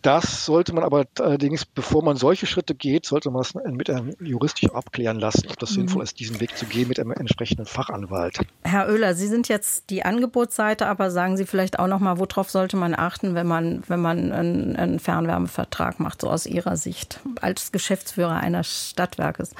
Das sollte man aber allerdings, bevor man solche Schritte geht, sollte man das mit einem juristisch abklären lassen, ob das mhm. sinnvoll ist, diesen Weg zu gehen mit einem entsprechenden Fachanwalt. Herr Oehler, Sie sind jetzt die Angebotsseite, aber sagen Sie vielleicht auch noch mal, worauf sollte man achten, wenn man, wenn man einen, einen Fernwärmevertrag macht, so aus Ihrer Sicht, als Geschäftsführer eines Stadtwerkes?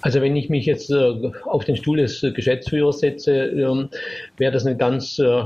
Also wenn ich mich jetzt äh, auf den Stuhl des Geschäftsführers setze, äh, wäre das eine ganz äh,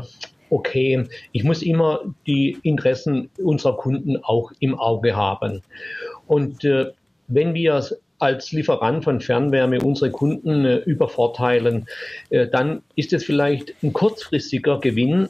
okay, ich muss immer die Interessen unserer Kunden auch im Auge haben. Und äh, wenn wir als Lieferant von Fernwärme unsere Kunden äh, übervorteilen, äh, dann ist es vielleicht ein kurzfristiger Gewinn,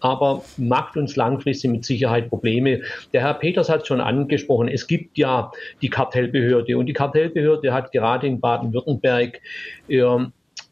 aber macht uns langfristig mit Sicherheit Probleme. Der Herr Peters hat schon angesprochen, es gibt ja die Kartellbehörde und die Kartellbehörde hat gerade in Baden-Württemberg äh,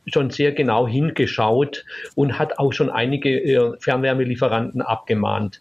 schon sehr genau hingeschaut und hat auch schon einige äh, Fernwärmelieferanten abgemahnt.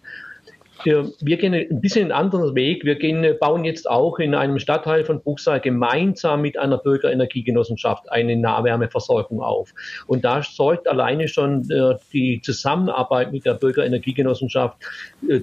Äh, wir gehen ein bisschen einen anderen Weg. Wir gehen, äh, bauen jetzt auch in einem Stadtteil von Bruchsal gemeinsam mit einer Bürgerenergiegenossenschaft eine Nahwärmeversorgung auf. Und da sorgt alleine schon die Zusammenarbeit mit der Bürgerenergiegenossenschaft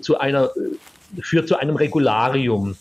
zu einer, führt zu einem Regularium.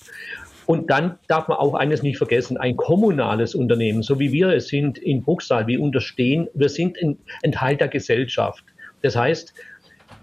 Und dann darf man auch eines nicht vergessen, ein kommunales Unternehmen, so wie wir es sind in Bruchsal, wir unterstehen, wir sind ein, ein Teil der Gesellschaft. Das heißt,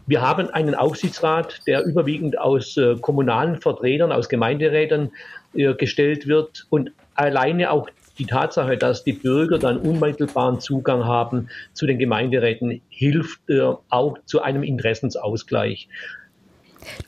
wir haben einen Aufsichtsrat, der überwiegend aus äh, kommunalen Vertretern, aus Gemeinderäten äh, gestellt wird und alleine auch die Tatsache, dass die Bürger dann unmittelbaren Zugang haben zu den Gemeinderäten, hilft äh, auch zu einem Interessensausgleich.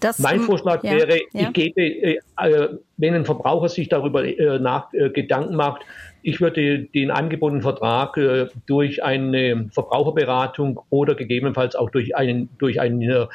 Das, mein Vorschlag ja, wäre, ja. ich gebe, äh, äh, wenn ein Verbraucher sich darüber äh, nach, äh, Gedanken macht, ich würde den angebotenen Vertrag äh, durch eine Verbraucherberatung oder gegebenenfalls auch durch einen, durch einen äh,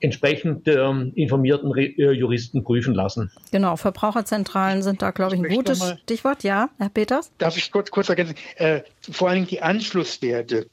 entsprechend ähm, informierten Juristen prüfen lassen. Genau, Verbraucherzentralen sind da, glaube ich, ein gutes Stichwort. Ja, Herr Peters? Darf ich kurz, kurz ergänzen? Äh, vor allen Dingen die Anschlusswerte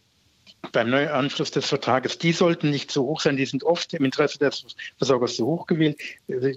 beim Neuanschluss des Vertrages, die sollten nicht so hoch sein, die sind oft im Interesse des Versorgers zu hoch gewählt.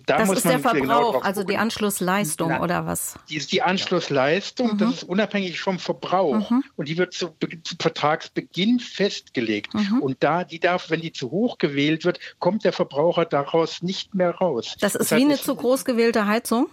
Da das ist der genau Verbrauch, genau also die Anschlussleistung Na, oder was? Die ist die Anschlussleistung, mhm. das ist unabhängig vom Verbrauch mhm. und die wird zu, zu Vertragsbeginn festgelegt. Mhm. Und da, die darf, wenn die zu hoch gewählt wird, kommt der Verbraucher daraus nicht mehr raus. Das ist das wie eine zu groß gewählte Heizung?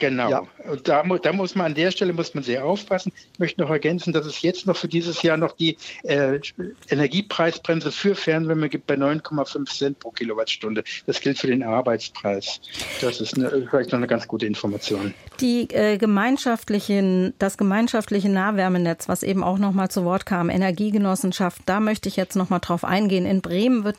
Genau. Ja. Und da, da, muss man an der Stelle muss man sehr aufpassen. Ich möchte noch ergänzen, dass es jetzt noch für dieses Jahr noch die äh, Energiepreisbremse für Fernwärme gibt bei 9,5 Cent pro Kilowattstunde. Das gilt für den Arbeitspreis. Das ist eine, vielleicht noch eine ganz gute Information. Die äh, gemeinschaftlichen, das gemeinschaftliche Nahwärmenetz, was eben auch noch mal zu Wort kam, Energiegenossenschaft, da möchte ich jetzt noch mal drauf eingehen. In Bremen wird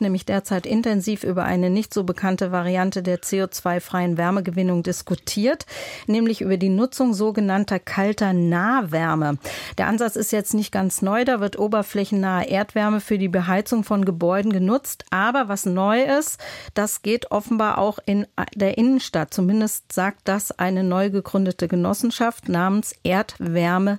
nämlich derzeit intensiv über eine nicht so bekannte Variante der CO2-freien Wärmegewinnung diskutiert nämlich über die Nutzung sogenannter kalter Nahwärme. Der Ansatz ist jetzt nicht ganz neu, da wird oberflächennahe Erdwärme für die Beheizung von Gebäuden genutzt. Aber was neu ist, das geht offenbar auch in der Innenstadt. Zumindest sagt das eine neu gegründete Genossenschaft namens Erdwärme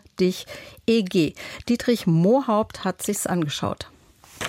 Dich EG. Dietrich Mohaupt hat sich's angeschaut.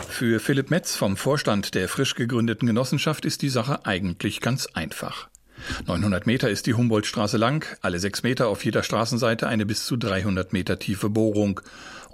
Für Philipp Metz vom Vorstand der frisch gegründeten Genossenschaft ist die Sache eigentlich ganz einfach. 900 Meter ist die Humboldtstraße lang, alle sechs Meter auf jeder Straßenseite eine bis zu 300 Meter tiefe Bohrung.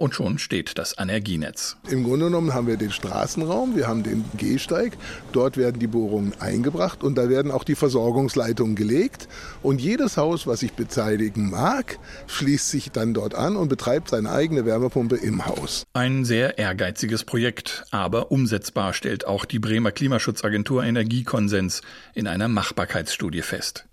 Und schon steht das Energienetz. Im Grunde genommen haben wir den Straßenraum, wir haben den Gehsteig. Dort werden die Bohrungen eingebracht und da werden auch die Versorgungsleitungen gelegt. Und jedes Haus, was sich beteiligen mag, schließt sich dann dort an und betreibt seine eigene Wärmepumpe im Haus. Ein sehr ehrgeiziges Projekt, aber umsetzbar stellt auch die Bremer Klimaschutzagentur Energiekonsens in einer Machbarkeitsstudie fest.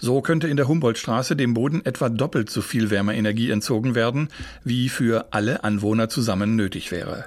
So könnte in der Humboldtstraße dem Boden etwa doppelt so viel Wärmeenergie entzogen werden, wie für alle Anwohner zusammen nötig wäre.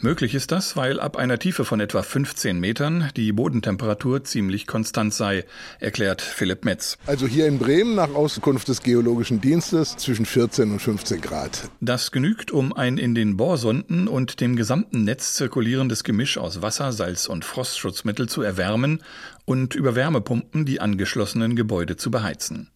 Möglich ist das, weil ab einer Tiefe von etwa 15 Metern die Bodentemperatur ziemlich konstant sei, erklärt Philipp Metz. Also hier in Bremen nach Auskunft des Geologischen Dienstes zwischen 14 und 15 Grad. Das genügt, um ein in den Bohrsonden und dem gesamten Netz zirkulierendes Gemisch aus Wasser, Salz und Frostschutzmittel zu erwärmen und über Wärmepumpen die angeschlossenen Gebäude zu beheizen.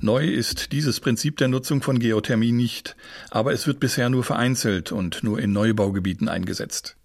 Neu ist dieses Prinzip der Nutzung von Geothermie nicht, aber es wird bisher nur vereinzelt und nur in Neubaugebieten eingesetzt.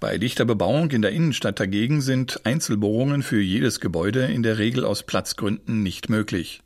Bei dichter Bebauung in der Innenstadt dagegen sind Einzelbohrungen für jedes Gebäude in der Regel aus Platzgründen nicht möglich.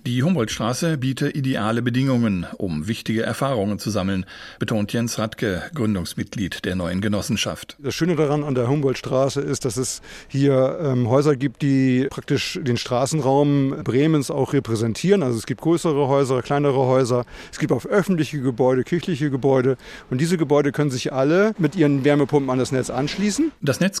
Die Humboldtstraße biete ideale Bedingungen, um wichtige Erfahrungen zu sammeln, betont Jens Radke, Gründungsmitglied der neuen Genossenschaft. Das Schöne daran an der Humboldtstraße ist, dass es hier ähm, Häuser gibt, die praktisch den Straßenraum Bremens auch repräsentieren. Also es gibt größere Häuser, kleinere Häuser, es gibt auch öffentliche Gebäude, kirchliche Gebäude und diese Gebäude können sich alle mit ihren Wärmepumpen an das Netz anschließen. Das Netz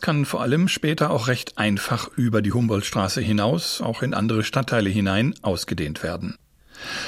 kann vor allem später auch recht einfach über die Humboldtstraße hinaus, auch in andere Stadtteile hinein, ausgedehnt werden.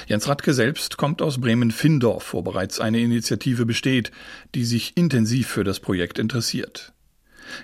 Jens Radke selbst kommt aus Bremen-Findorf, wo bereits eine Initiative besteht, die sich intensiv für das Projekt interessiert.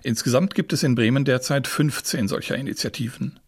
Insgesamt gibt es in Bremen derzeit 15 solcher Initiativen.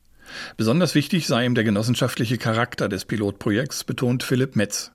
Besonders wichtig sei ihm der genossenschaftliche Charakter des Pilotprojekts, betont Philipp Metz.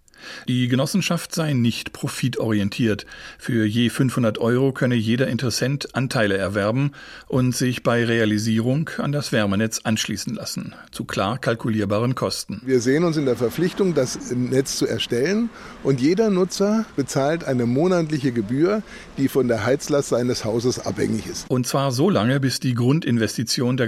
Die Genossenschaft sei nicht profitorientiert. Für je 500 Euro könne jeder Interessent Anteile erwerben und sich bei Realisierung an das Wärmenetz anschließen lassen, zu klar kalkulierbaren Kosten. Wir sehen uns in der Verpflichtung, das Netz zu erstellen und jeder Nutzer bezahlt eine monatliche Gebühr, die von der Heizlast seines Hauses abhängig ist. Und zwar so lange, bis die Grundinvestition der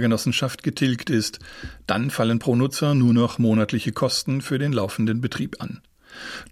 Genossenschaft getilgt ist. Dann fallen pro Nutzer nur noch monatliche Kosten für den laufenden Betrieb an.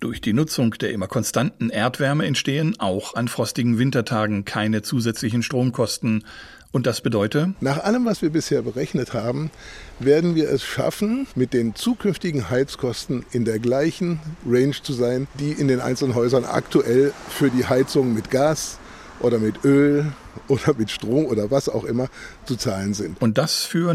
Durch die Nutzung der immer konstanten Erdwärme entstehen auch an frostigen Wintertagen keine zusätzlichen Stromkosten. Und das bedeutet? Nach allem, was wir bisher berechnet haben, werden wir es schaffen, mit den zukünftigen Heizkosten in der gleichen Range zu sein, die in den einzelnen Häusern aktuell für die Heizung mit Gas oder mit Öl oder mit Strom oder was auch immer zu zahlen sind. Und das für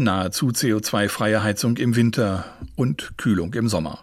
nahezu CO2-freie Heizung im Winter und Kühlung im Sommer.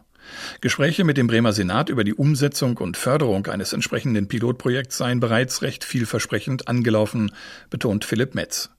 Gespräche mit dem Bremer Senat über die Umsetzung und Förderung eines entsprechenden Pilotprojekts seien bereits recht vielversprechend angelaufen, betont Philipp Metz.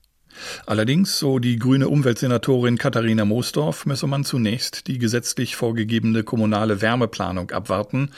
Allerdings, so die grüne Umweltsenatorin Katharina Moosdorf, müsse man zunächst die gesetzlich vorgegebene kommunale Wärmeplanung abwarten,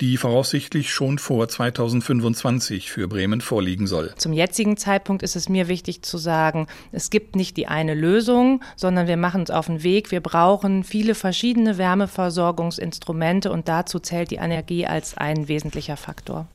die voraussichtlich schon vor 2025 für Bremen vorliegen soll. Zum jetzigen Zeitpunkt ist es mir wichtig zu sagen, es gibt nicht die eine Lösung, sondern wir machen uns auf den Weg. Wir brauchen viele verschiedene Wärmeversorgungsinstrumente und dazu zählt die Energie als ein wesentlicher Faktor.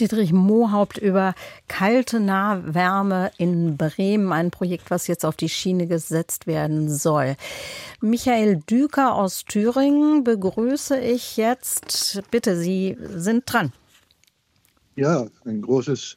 Dietrich Mohaupt über kalte Nahwärme in Bremen, ein Projekt, was jetzt auf die Schiene gesetzt werden soll. Michael Düker aus Thüringen begrüße ich jetzt. Bitte, Sie sind dran. Ja, ein großes,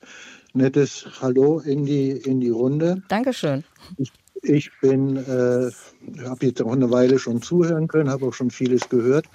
nettes Hallo in die, in die Runde. Dankeschön. Ich, ich bin, äh, habe jetzt auch eine Weile schon zuhören können, habe auch schon vieles gehört.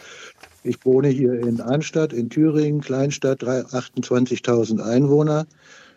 Ich wohne hier in Arnstadt, in Thüringen, Kleinstadt, 28.000 Einwohner.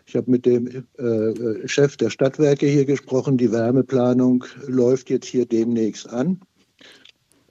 Ich habe mit dem äh, Chef der Stadtwerke hier gesprochen. Die Wärmeplanung läuft jetzt hier demnächst an.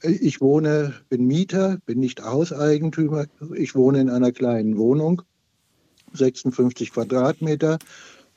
Ich wohne, bin Mieter, bin nicht Hauseigentümer. Ich wohne in einer kleinen Wohnung, 56 Quadratmeter.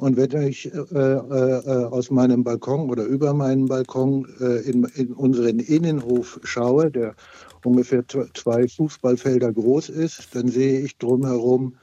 Und wenn ich äh, äh, aus meinem Balkon oder über meinen Balkon äh, in, in, unseren Innenhof schaue, der ungefähr zwei Fußballfelder groß ist, dann sehe ich drumherum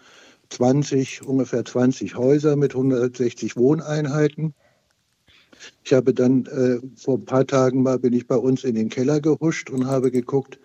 20, ungefähr 20 Häuser mit 160 Wohneinheiten. Ich habe dann äh, vor ein paar Tagen mal bin ich bei uns in den Keller gehuscht und habe geguckt, äh,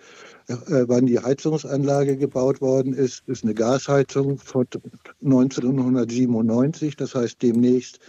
wann die Heizungsanlage gebaut worden ist. Ist eine Gasheizung von 1997. Das heißt, demnächst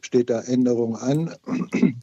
steht da Änderung an.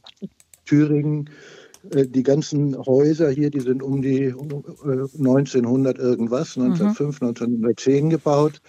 Thüringen Äh, die ganzen Häuser hier, die sind um die 1900 äh, irgendwas, 1905, mhm. 1910 gebaut,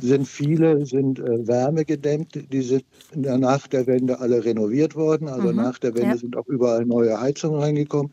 sind viele, sind äh, wärmegedämmt, die sind nach der Wende alle renoviert worden, also mhm. nach der Wende ja. sind auch überall neue Heizungen reingekommen.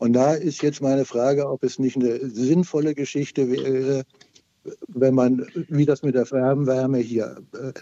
Und da ist jetzt meine Frage, ob es nicht eine sinnvolle Geschichte wäre, wenn man, wie das mit der Fernwärme hier äh,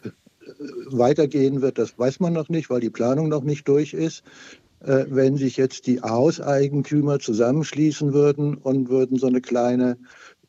weitergehen wird, das weiß man noch nicht, weil die Planung noch nicht durch ist. Äh, wenn sich jetzt die Hauseigentümer zusammenschließen würden und würden so eine kleine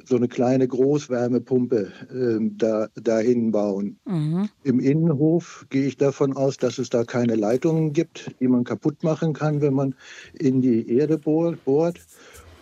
so eine kleine Großwärmepumpe äh, da, dahin bauen. Mhm. Im Innenhof gehe ich davon aus, dass es da keine Leitungen gibt, die man kaputt machen kann, wenn man in die Erde bohrt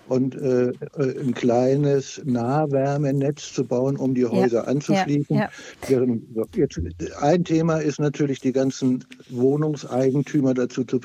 und äh, äh, ein kleines Nahwärmenetz zu bauen, um die Häuser ja, anzuschließen. Ja, ja. Jetzt, ein Thema ist natürlich, die ganzen Wohnungseigentümer dazu zu,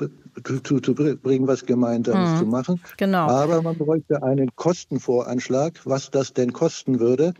zu, zu bringen, was Gemeinsames mhm, zu machen. Genau. Aber man bräuchte einen Kostenvoranschlag, was das denn kosten würde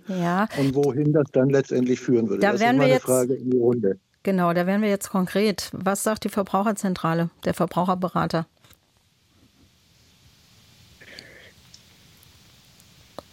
und wohin das dann letztendlich führen würde. Da das ist meine jetzt, Frage in die Runde. Genau, da wären wir jetzt konkret. Was sagt die Verbraucherzentrale, der Verbraucherberater?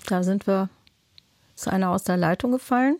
Da sind wir, ist einer aus der Leitung gefallen.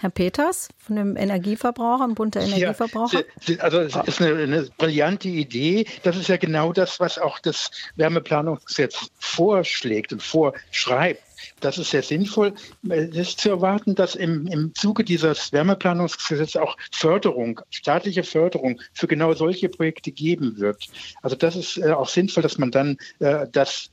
Herr Peters von dem Energieverbraucher, im Bund der Energieverbraucher? Ja, also es ist eine, eine, brillante Idee. Das ist ja genau das, was auch das Wärmeplanungsgesetz vorschlägt und vorschreibt. Das ist sehr sinnvoll. Es ist zu erwarten, dass im, im Zuge dieses Wärmeplanungsgesetzes auch Förderung, staatliche Förderung für genau solche Projekte geben wird. Also das ist äh, auch sinnvoll, dass man dann äh, das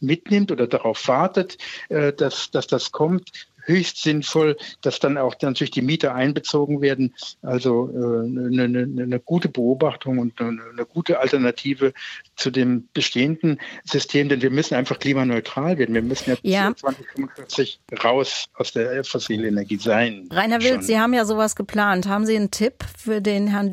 mitnimmt oder darauf wartet, äh, dass, dass das kommt höchst sinnvoll, dass dann auch natürlich die Mieter einbezogen werden. Also äh, eine, eine, eine, gute Beobachtung und eine, eine, gute Alternative zu dem bestehenden System, denn wir müssen einfach klimaneutral werden. Wir müssen jetzt ja. 2045 raus aus der fossilen Energie sein. Rainer Wild, Sie haben ja sowas geplant. Haben Sie einen Tipp für den Herrn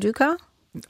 Düker?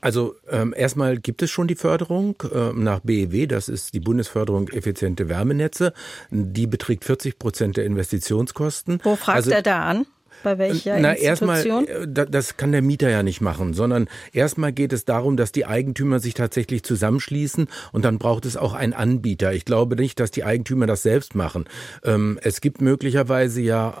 Also ähm, erstmal gibt es schon die Förderung ähm, nach BEW, das ist die Bundesförderung effiziente Wärmenetze. Die beträgt 40 Prozent der Investitionskosten. Wo fragt also, er da an? Bei welcher Na, Institution? erstmal, äh, das kann der Mieter ja nicht machen, sondern erstmal geht es darum, dass die Eigentümer sich tatsächlich zusammenschließen und dann braucht es auch einen Anbieter. Ich glaube nicht, dass die Eigentümer das selbst machen. Ähm, es gibt möglicherweise ja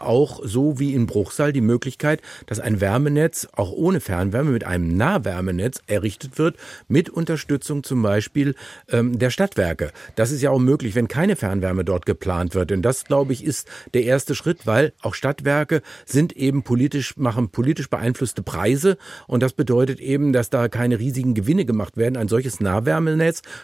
auch, so wie in Bruchsal, die Möglichkeit, dass ein Wärmenetz auch ohne Fernwärme mit einem Nahwärmenetz errichtet wird, mit Unterstützung zum Beispiel ähm, der Stadtwerke. Das ist ja auch möglich, wenn keine Fernwärme dort geplant wird. Und das, glaube ich, ist der erste Schritt, weil auch Stadtwerke sind eben politisch, machen politisch beeinflusste Preise. Und das bedeutet eben, dass da keine riesigen Gewinne gemacht werden. Ein solches Nahwärmenetz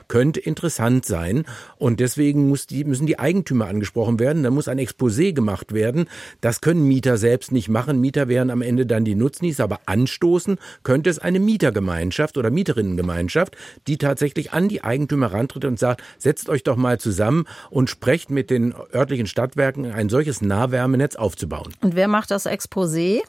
könnte interessant sein. Und deswegen muss die, müssen die Eigentümer angesprochen werden. Da muss ein Exposé gemacht werden. Das können Mieter selbst nicht machen. Mieter wären am Ende dann die Nutznießer. Aber anstoßen könnte es eine Mietergemeinschaft oder Mieterinnengemeinschaft, die tatsächlich an die Eigentümer rantritt und sagt, setzt euch doch mal zusammen und sprecht mit den örtlichen Stadtwerken, ein solches Nahwärmenetz aufzubauen. Und wer macht das Exposé?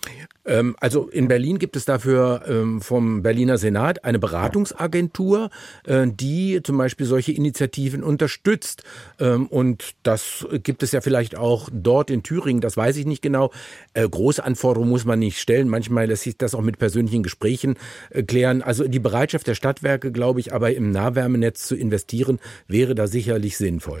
Ähm, also in Berlin gibt es dafür ähm, vom Berliner Senat eine Beratungsagentur, äh, die zum Beispiel solche Initiativen unterstützt. Ähm, und das gibt es ja vielleicht auch dort in Thüringen, das weiß ich nicht genau. Äh, große Anforderungen muss man nicht stellen. Manchmal lässt sich das auch mit persönlichen Gesprächen äh, klären. Also die Bereitschaft der Stadtwerke, glaube ich, aber im Nahwärmenetz zu investieren, wäre da sicherlich sinnvoll.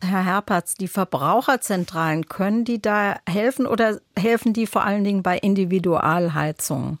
Herr Herpertz, die Verbraucherzentralen, können die da helfen oder helfen die vor allen Dingen bei Individual Zentralheizung?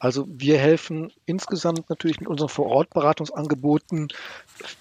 Also wir helfen insgesamt natürlich mit unseren Vorortberatungsangeboten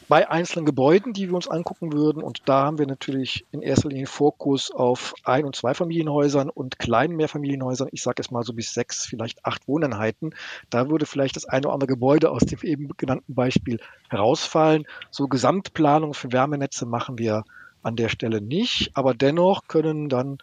bei einzelnen Gebäuden, die wir uns angucken würden. Und da haben wir natürlich in erster Linie Fokus auf Ein- und Zweifamilienhäusern und kleinen Mehrfamilienhäusern. Ich sage es mal so bis sechs, vielleicht acht Wohneinheiten. Da würde vielleicht das eine oder andere Gebäude aus dem eben genannten Beispiel herausfallen. So Gesamtplanung für Wärmenetze machen wir an der Stelle nicht. Aber dennoch können dann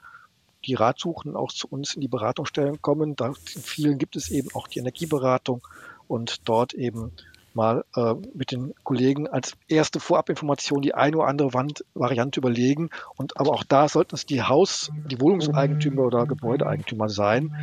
die Ratsuchenden auch zu uns in die Beratungsstellen kommen. Da in vielen gibt es eben auch die Energieberatung und dort eben mal äh, mit den Kollegen als erste Vorabinformation die eine oder andere Wand Variante überlegen. Und aber auch da sollten es die Haus-, die Wohnungseigentümer oder Gebäudeeigentümer sein.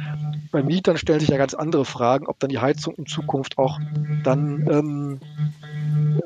Bei Mietern stellen sich ja ganz andere Fragen, ob dann die Heizung in Zukunft auch dann ähm,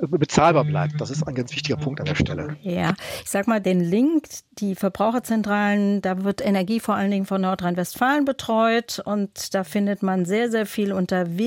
bezahlbar bleibt. Das ist ein ganz wichtiger Punkt an der Stelle. Ja, ich sag mal, den Link, die Verbraucherzentralen, da wird Energie vor allen Dingen von Nordrhein-Westfalen betreut und da findet man sehr, sehr viel unter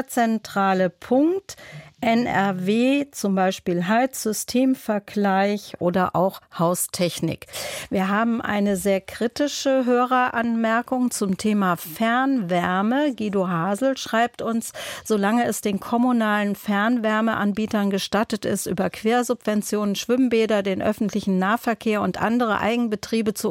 www.verbraucherzentrale.de NRW, zum Beispiel Heizsystemvergleich oder auch Haustechnik. Wir haben eine sehr kritische Höreranmerkung zum Thema Fernwärme. Guido Hasel schreibt uns, solange es den kommunalen Fernwärmeanbietern gestattet ist, über Quersubventionen Schwimmbäder, den öffentlichen Nahverkehr und andere Eigenbetriebe zu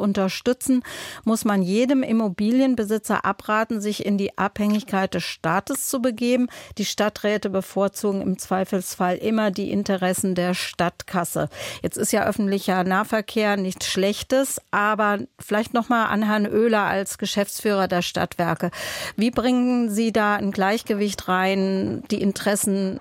unterstützen, muss man jedem Immobilienbesitzer abraten, sich in die Abhängigkeit des Staates zu begeben. Die Stadträte bevorzugen im Zweifelsfall immer die Interessen der Stadtkasse. Jetzt ist ja öffentlicher Nahverkehr nichts Schlechtes, aber vielleicht noch mal an Herrn Oehler als Geschäftsführer der Stadtwerke. Wie bringen Sie da ein Gleichgewicht rein, die Interessen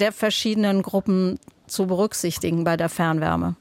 der verschiedenen Gruppen zu berücksichtigen bei der Fernwärme?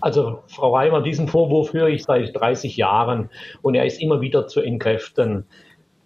Also, Frau Reimer, diesen Vorwurf höre ich seit 30 Jahren und er ist immer wieder zu entkräften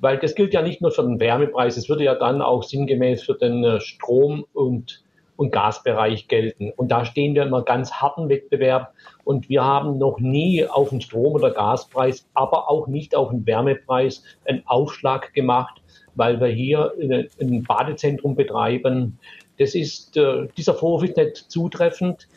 weil das gilt ja nicht nur für den Wärmepreis, es würde ja dann auch sinngemäß für den äh, Strom- und, und Gasbereich gelten. Und da stehen wir immer ganz harten Wettbewerb und wir haben noch nie auf den Strom- oder Gaspreis, aber auch nicht auf den Wärmepreis einen Aufschlag gemacht, weil wir hier ein Badezentrum betreiben. Das ist, äh, dieser Vorwurf ist nicht zutreffend.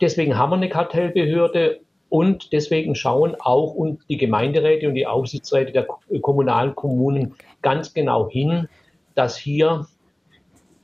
Deswegen haben wir eine Kartellbehörde und deswegen schauen auch die Gemeinderäte und die Aufsichtsräte der kommunalen Kommunen ganz genau hin, dass hier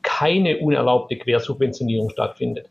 keine unerlaubte Quersubventionierung stattfindet.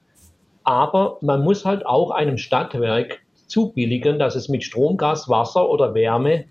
Aber man muss halt auch einem Stadtwerk zubilligen, dass es mit Strom, Gas, Wasser oder Wärme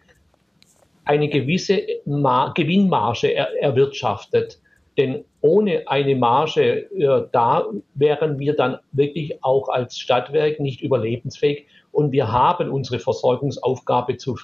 eine gewisse Ma Gewinnmarge er erwirtschaftet. Denn ohne eine Marge äh, da wären wir dann wirklich auch als Stadtwerk nicht überlebensfähig und wir haben unsere Versorgungsaufgabe zu,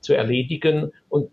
zu erledigen. Und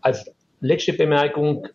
als letzte Bemerkung,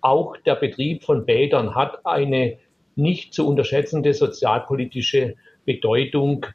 auch der Betrieb von Bädern hat eine nicht zu unterschätzende sozialpolitische Bedeutung.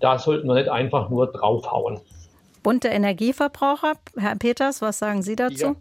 Da sollten wir nicht einfach nur draufhauen. Bunte Energieverbraucher, Herr Peters, was sagen Sie dazu? Ja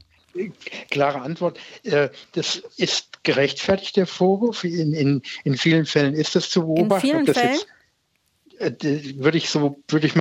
klare Antwort. Äh, das ist gerechtfertigt, der Vorwurf. In, in, in vielen Fällen ist das zu beobachten. In vielen Fällen? Jetzt, äh, würde ich so, würde ich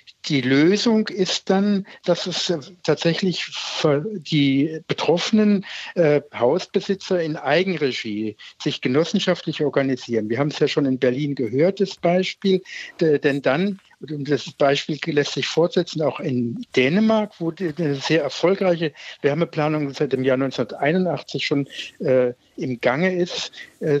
die Lösung ist dann, dass es äh, tatsächlich die betroffenen äh, Hausbesitzer in Eigenregie sich genossenschaftlich organisieren. Wir haben es ja schon in Berlin gehört, das Beispiel, denn dann und das Beispiel lässt sich fortsetzen, auch in Dänemark, wo eine sehr erfolgreiche Wärmeplanung seit dem Jahr 1981 schon äh, im Gange ist, äh,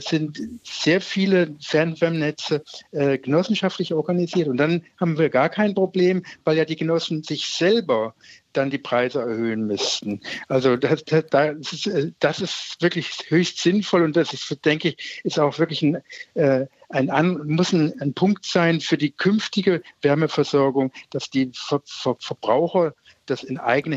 sind sehr viele Fernwärmenetze äh, genossenschaftlich organisiert. Und dann haben wir gar kein Problem, weil ja die Genossen sich selber dann die Preise erhöhen müssten. Also das, das, das, ist, äh, das ist, wirklich höchst sinnvoll und das ist, denke ich, ist auch wirklich ein, äh, ein, ein muss ein, ein, Punkt sein für die künftige Wärmeversorgung, dass die Ver, Ver, Verbraucher das in eigene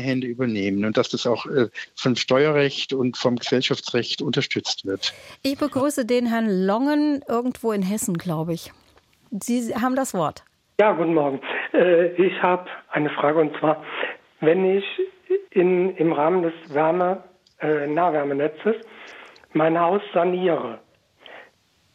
Hände übernehmen und dass das auch äh, vom Steuerrecht und vom Gesellschaftsrecht unterstützt wird. Ich begrüße den Herrn Longen irgendwo in Hessen, glaube ich. Sie haben das Wort. Ja, guten Morgen. Äh, ich habe eine Frage und zwar, wenn ich in, im Rahmen des Wärme, äh, Nahwärmenetzes mein Haus saniere,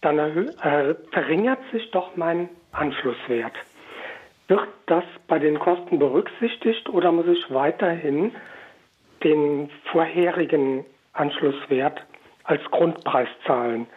dann äh, verringert sich doch mein Anschlusswert. Wird das bei den Kosten berücksichtigt oder muss ich weiterhin den vorherigen Anschlusswert als Grundpreis zahlen?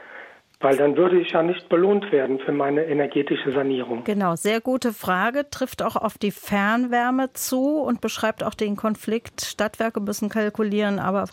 Weil dann würde ich ja nicht belohnt werden für meine energetische Sanierung. Genau, sehr gute Frage. Trifft auch auf die Fernwärme zu und beschreibt auch den Konflikt. Stadtwerke müssen kalkulieren, aber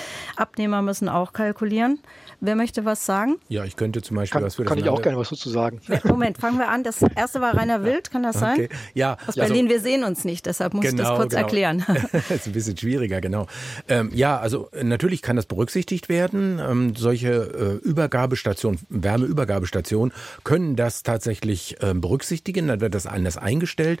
Abnehmer müssen auch kalkulieren. Wer möchte was sagen? Ja, ich könnte zum Beispiel kann, was für das Kann ich auch gerne was dazu sagen. Moment, fangen wir an. Das erste war Rainer Wild, kann das sein? Okay. Ja. Aus Berlin, also, wir sehen uns nicht, deshalb muss genau, ich das kurz genau. erklären. das ist ein bisschen schwieriger, genau. Ähm, ja, also natürlich kann das berücksichtigt werden. Ähm, solche äh, Übergabestationen, Wärmeübergabestationen können das tatsächlich äh, berücksichtigen. Dann wird das anders eingestellt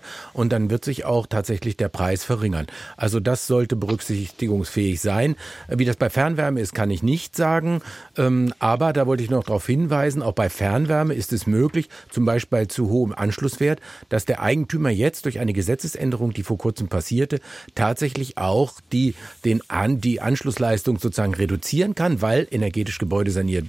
und dann wird sich auch tatsächlich der Preis verringern. Also das sollte berücksichtigungsfähig sein. Wie das bei Fernwärme ist, kann ich nicht sagen. Äh, ähm, aber da wollte ich noch darauf hinweisen, auch bei Fernwärme ist es möglich, zum Beispiel bei zu hohem Anschlusswert, dass der Eigentümer jetzt durch eine Gesetzesänderung, die vor kurzem passierte, tatsächlich auch die, den An, die Anschlussleistung sozusagen reduzieren kann, weil energetisch Gebäude saniert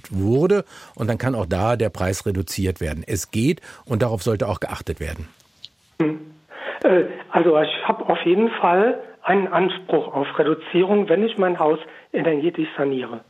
wurde. Und dann kann auch da der Preis reduziert werden. Es geht und darauf sollte auch geachtet werden. Hm. Äh, also ich habe auf jeden Fall einen Anspruch auf Reduzierung, wenn ich mein Haus energetisch saniere?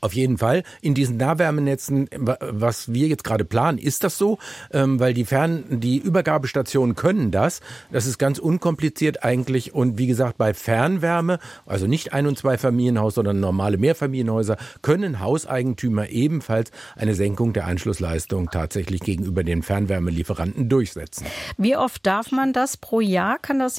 Auf jeden Fall. In diesen Nahwärmenetzen, was wir jetzt gerade planen, ist das so, ähm, weil die Fern, die Übergabestationen können das. Das ist ganz unkompliziert eigentlich. Und wie gesagt, bei Fernwärme, also nicht ein- und zwei Familienhaus, sondern normale Mehrfamilienhäuser, können Hauseigentümer ebenfalls eine Senkung der Anschlussleistung tatsächlich gegenüber den Fernwärmelieferanten durchsetzen. Wie oft darf man das pro Jahr? Kann das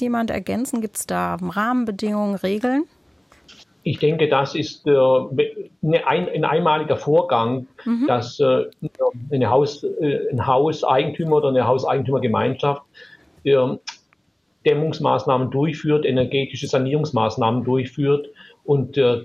jemand ergänzen? Gibt es da Rahmenbedingungen, Regeln? Ich denke, das ist äh, ein, ein, einmaliger Vorgang, mhm. dass äh, eine Haus, äh, ein Hauseigentümer oder eine Hauseigentümergemeinschaft äh, Dämmungsmaßnahmen durchführt, energetische Sanierungsmaßnahmen durchführt. Und äh,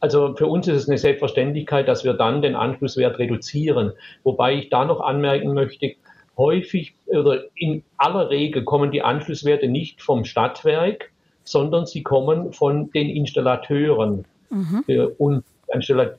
also für uns ist es eine Selbstverständlichkeit, dass wir dann den Anschlusswert reduzieren. Wobei ich da noch anmerken möchte, häufig oder in aller Regel kommen die Anschlusswerte nicht vom Stadtwerk, sondern sie kommen von den Installateuren. Mhm. Äh, und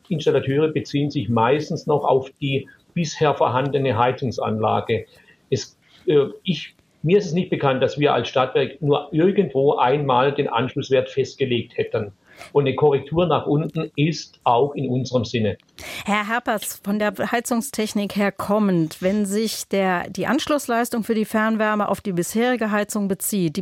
Installateure beziehen sich meistens noch auf die bisher vorhandene Heizungsanlage. Es, äh, ich, mir ist es nicht bekannt, dass wir als Stadtwerk nur irgendwo einmal den Anschlusswert festgelegt hätten. Und eine Korrektur nach unten ist auch in unserem Sinne. Herr Herpers, von der Heizungstechnik her kommend, wenn sich der, die Anschlussleistung für die Fernwärme auf die bisherige Heizung bezieht, die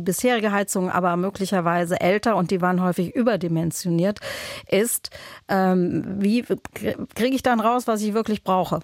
bisherige Heizung aber möglicherweise älter und die waren häufig überdimensioniert ist, ähm, wie kriege ich dann raus, was ich wirklich brauche?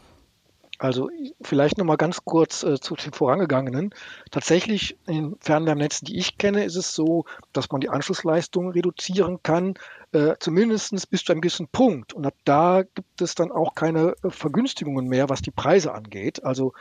Also vielleicht noch mal ganz kurz äh, zu den vorangegangenen. Tatsächlich in Fernwärmenetzen, die ich kenne, ist es so, dass man die Anschlussleistung reduzieren kann, äh, zumindest bis zu einem gewissen Punkt. Und ab da gibt es dann auch keine äh, Vergünstigungen mehr, was die Preise angeht. Also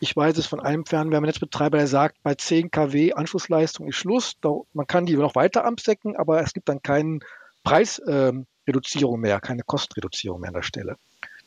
ich weiß es von einem Fernwärmenetzbetreiber, der sagt, bei 10 kW Anschlussleistung ist Schluss. Man kann die noch weiter absecken, aber es gibt dann keine Preisreduzierung ähm, mehr, keine Kostenreduzierung mehr an der Stelle.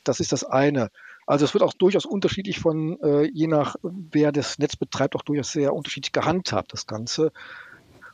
Das ist das eine. Also es wird auch durchaus unterschiedlich von, äh, je nach wer das Netz betreibt, auch durchaus sehr unterschiedlich gehandhabt, das Ganze.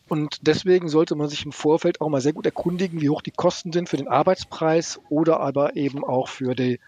Und deswegen sollte man sich im Vorfeld auch mal sehr gut erkundigen, wie hoch die Kosten sind für den Arbeitspreis oder aber eben auch für die,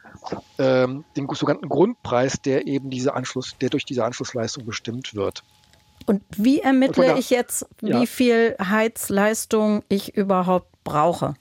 ähm, den sogenannten Grundpreis, der eben diese Anschluss, der durch diese Anschlussleistung bestimmt wird. Und wie ermittle Und ich jetzt, wie ja. viel Heizleistung ich überhaupt brauche?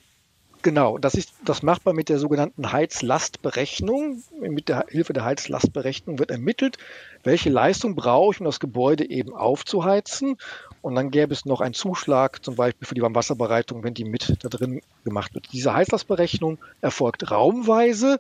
Genau, das, ist, das macht man mit der sogenannten Heizlastberechnung. Mit der Hilfe der Heizlastberechnung wird ermittelt, welche Leistung brauche ich, um das Gebäude eben aufzuheizen. Und dann gäbe es noch einen Zuschlag, zum Beispiel für die Warmwasserbereitung, wenn die mit da drin gemacht wird. Diese Heizlastberechnung erfolgt raumweise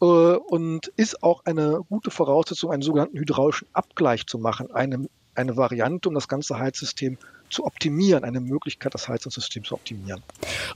äh, und ist auch eine gute Voraussetzung, einen sogenannten hydraulischen Abgleich zu machen. Eine, eine Variante, um das ganze Heizsystem zu optimieren, eine Möglichkeit, das Heizungssystem zu optimieren.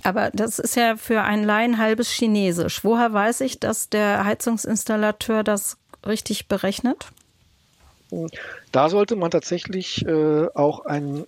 Aber das ist ja für einen Laien halbes Chinesisch. Woher weiß ich, dass der Heizungsinstallateur das richtig berechnet? Da sollte man tatsächlich äh, auch einen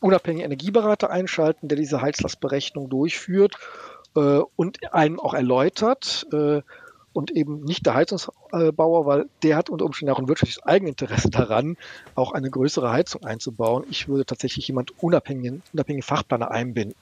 unabhängigen Energieberater einschalten, der diese Heizlastberechnung durchführt äh, und einem auch erläutert, äh, und eben nicht der Heizungsbauer, weil der hat unter Umständen auch ein wirtschaftliches Eigeninteresse daran, auch eine größere Heizung einzubauen. Ich würde tatsächlich jemand unabhängigen, unabhängigen Fachplaner einbinden.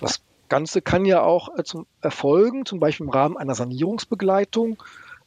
Das Ganze kann ja auch äh, zum erfolgen, zum Beispiel im Rahmen einer Sanierungsbegleitung.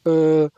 Äh,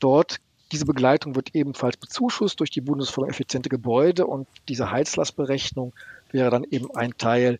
dort diese Begleitung wird ebenfalls bezuschusst durch die Bundesförderung effiziente Gebäude und diese Heizlastberechnung wäre dann eben ein Teil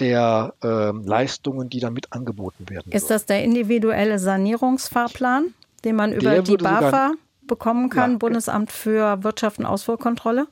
der äh, Leistungen, die dann mit angeboten werden. Ist das der individuelle Sanierungsfahrplan, den man über der die BAFA bekommen kann, ja, Bundesamt für Wirtschaft und Ausfuhrkontrolle?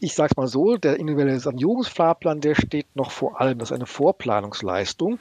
Ich sage es mal so, der individuelle Sanierungsfahrplan, der steht noch vor allem, das ist eine Vorplanungsleistung.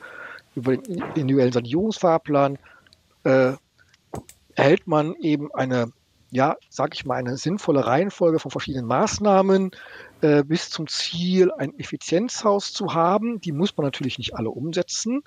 Über den individuellen Sanierungsfahrplan äh, erhält man eben eine ja, sage ich mal, eine sinnvolle Reihenfolge von verschiedenen Maßnahmen äh, bis zum Ziel, ein Effizienzhaus zu haben. Die muss man natürlich nicht alle umsetzen,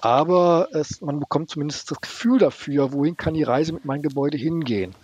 aber es, man bekommt zumindest das Gefühl dafür, wohin kann die Reise mit meinem Gebäude hingehen.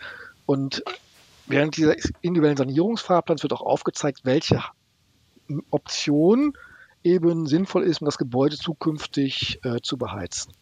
Und während dieser individuellen Sanierungsfahrplans wird auch aufgezeigt, welche Option eben sinnvoll ist, um das Gebäude zukünftig äh, zu beheizen.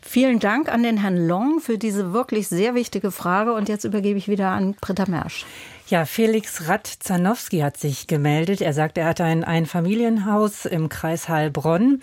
Vielen Dank an den Herrn Long für diese wirklich sehr wichtige Frage. Und jetzt übergebe ich wieder an Britta Mersch. Ja, Felix Radt-Zanowski hat sich gemeldet. Er sagt, er hat ein Einfamilienhaus im Kreis Heilbronn.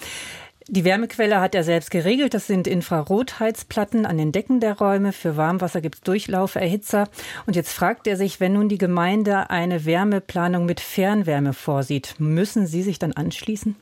Die Wärmequelle hat er selbst geregelt. Das sind Infrarotheizplatten an den Decken der Räume. Für Warmwasser gibt es Durchlauferhitzer. Und jetzt fragt er sich, wenn nun die Gemeinde eine Wärmeplanung mit Fernwärme vorsieht, müssen Sie sich dann anschließen?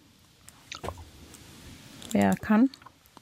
Wer kann?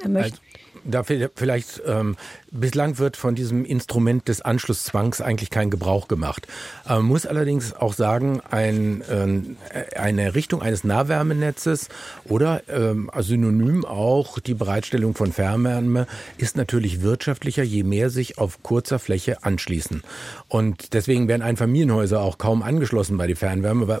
Er möchte. Also, da vielleicht ähm, Bislang wird von diesem Instrument des Anschlusszwangs eigentlich kein Gebrauch gemacht. Man muss allerdings auch sagen, ein, äh, eine Errichtung eines Nahwärmenetzes oder ähm, synonym auch die Bereitstellung von Fernwärme ist natürlich wirtschaftlicher, je mehr sich auf kurzer Fläche anschließen. Und deswegen werden Einfamilienhäuser auch kaum angeschlossen bei die Fernwärme,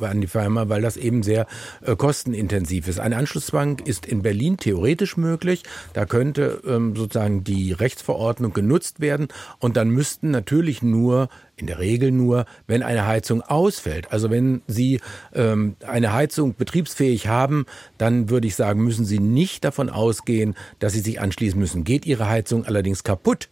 an die Fernwärme, weil das eben sehr äh, kostenintensiv ist. Ein Anschlusszwang ist in Berlin theoretisch möglich. Da könnte ähm, sozusagen die Rechtsverordnung Ordnung genutzt werden. Und dann müssten natürlich nur, in der Regel nur, wenn eine Heizung ausfällt, also wenn Sie ähm, eine Heizung betriebsfähig haben, dann würde ich sagen, müssen Sie nicht davon ausgehen, dass Sie sich anschließen müssen. Geht Ihre Heizung allerdings kaputt,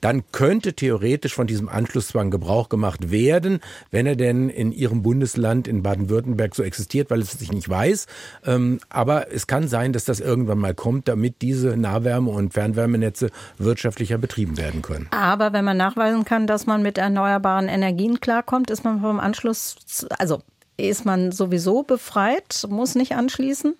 dann könnte theoretisch von diesem Anschlusszwang Gebrauch gemacht werden, wenn er denn in Ihrem Bundesland in Baden-Württemberg so existiert, weil es sich nicht weiß. Ähm, aber es kann sein, dass das irgendwann mal kommt, damit diese Nahwärme- und Fernwärmenetze wirtschaftlicher betrieben werden können. Aber wenn man nachweisen kann, dass man mit erneuerbaren Energien klarkommt, ist man vom Anschluss, also ist man sowieso befreit, muss nicht anschließen.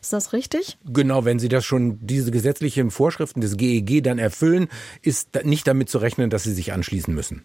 Ist das richtig? Genau, wenn Sie das schon, diese gesetzlichen Vorschriften des GEG dann erfüllen, ist nicht damit zu rechnen, dass Sie sich anschließen müssen.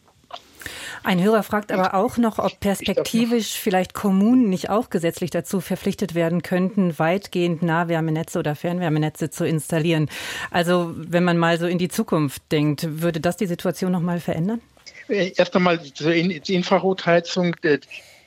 Ein Hörer fragt aber auch noch, ob perspektivisch vielleicht Kommunen nicht auch gesetzlich dazu verpflichtet werden könnten, weitgehend Nahwärmenetze oder Fernwärmenetze zu installieren. Also wenn man mal so in die Zukunft denkt, würde das die Situation noch mal verändern? Äh, erst einmal die Infrarotheizung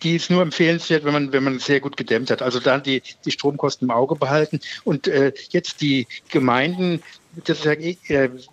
die ist nur empfehlenswert, wenn man, wenn man sehr gut gedämmt hat. Also dann die, die Stromkosten im Auge behalten. Und äh, jetzt die Gemeinden das äh,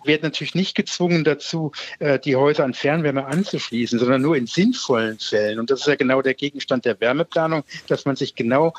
werden natürlich nicht gezwungen dazu, äh, die Häuser an Fernwärme anzuschließen, sondern nur in sinnvollen Fällen. Und das ist ja genau der Gegenstand der Wärmeplanung, dass man sich genau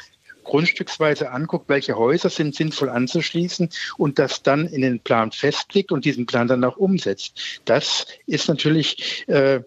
grundstücksweise anguckt, welche Häuser sind sinnvoll anzuschließen und das dann in den Plan festlegt und diesen Plan dann auch umsetzt. Das ist natürlich äh,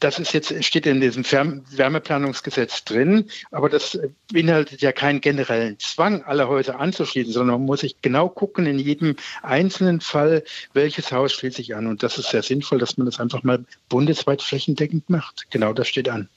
das ist jetzt, steht in diesem Wärmeplanungsgesetz drin, aber das beinhaltet ja keinen generellen Zwang, alle Häuser anzuschließen, sondern man muss sich genau gucken in jedem einzelnen Fall, welches Haus schließt sich an. Und das ist sehr sinnvoll, dass man das einfach mal bundesweit flächendeckend macht. Genau das steht an.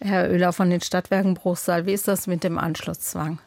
Herr Oehler von den Stadtwerken Bruchsal, wie ist das mit dem Anschlusszwang?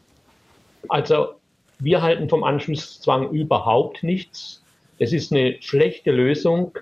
Also wir halten vom Anschlusszwang überhaupt nichts. Es ist eine schlechte Lösung.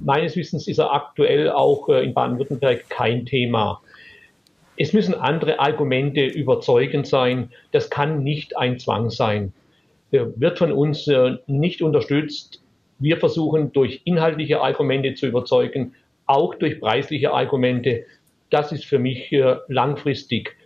Meines Wissens ist er aktuell auch äh, in Baden-Württemberg kein Thema. Es müssen andere Argumente überzeugend sein. Das kann nicht ein Zwang sein. Der wird von uns äh, nicht unterstützt. Wir versuchen durch inhaltliche Argumente zu überzeugen, auch durch preisliche Argumente. Das ist für mich äh, langfristig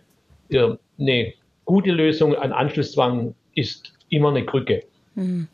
eine gute Lösung. Ein Anschlusszwang ist immer eine Krücke. Mhm.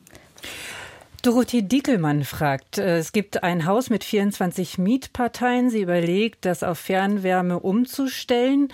Dorothee Dickelmann fragt, äh, es gibt ein Haus mit 24 Mietparteien. Sie überlegt, das auf Fernwärme umzustellen.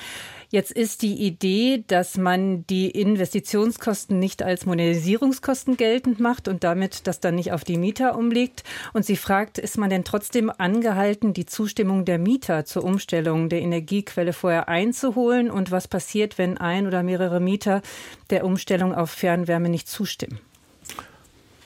Jetzt ist die Idee, dass man die Investitionskosten nicht als Modernisierungskosten geltend macht und damit das dann nicht auf die Mieter umlegt. Und sie fragt, ist man denn trotzdem angehalten, die Zustimmung der Mieter zur Umstellung der Energiequelle vorher einzuholen? Und was passiert, wenn ein oder mehrere Mieter der Umstellung auf Fernwärme nicht zustimmen?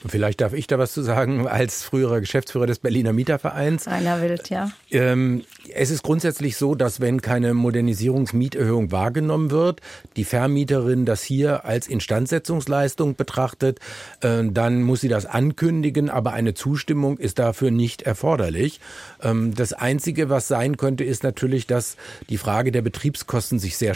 Vielleicht darf ich da was zu sagen als früherer Geschäftsführer des Berliner Mietervereins. Einer Wild, ja. Ähm, es ist grundsätzlich so, dass wenn keine Modernisierungsmieterhöhung wahrgenommen wird, die Vermieterin das hier als Instandsetzungsleistung betrachtet, äh, dann muss sie das ankündigen, aber eine Zustimmung ist dafür nicht erforderlich. Ähm, das Einzige, was sein könnte, ist natürlich, dass die Frage der Betriebskosten sich sehr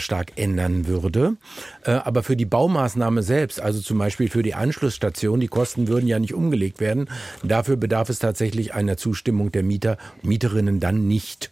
stark ändern würde. Äh, aber für die Baumaßnahme selbst, also zum Beispiel für die Anschlussstation, die Kosten würden ja nicht umgelegt werden. Dafür bedarf es tatsächlich einer Zustimmung der Mieter, Mieterinnen dann nicht.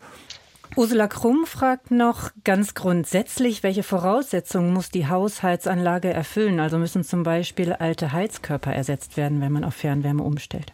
Ursula Krumm fragt noch ganz grundsätzlich, welche Voraussetzungen muss die Hausheizanlage erfüllen? Also müssen zum Beispiel alte Heizkörper ersetzt werden, wenn man auf Fernwärme umstellt?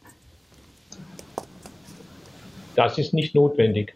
Das ist nicht notwendig.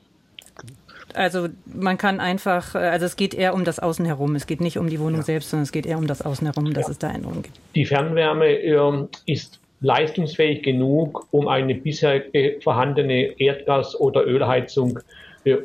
Also man kann einfach, äh, also es geht eher um das Außen herum. Es geht nicht um die Wohnung ja. selbst, sondern es geht eher um das Außen herum, dass ja. es da Änderungen gibt. Die Fernwärme äh, ist leistungsfähig genug, um eine bisher vorhandene Erdgas- oder Ölheizung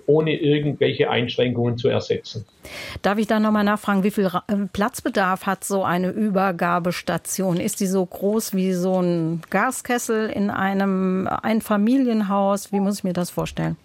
ohne irgendwelche Einschränkungen zu ersetzen. Darf ich da nochmal nachfragen, wie viel äh, Platzbedarf hat so eine Übergabestation? Ist die so groß wie so ein Gaskessel in einem Einfamilienhaus? Wie muss ich mir das vorstellen?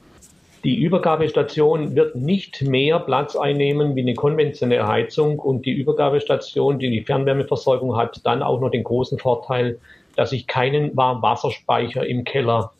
Die Übergabestation wird nicht mehr Platz einnehmen wie eine konventionelle Heizung und die Übergabestation, die die Fernwärmeversorgung hat, dann auch noch den großen Vorteil, dass ich keinen Warmwasserspeicher im Keller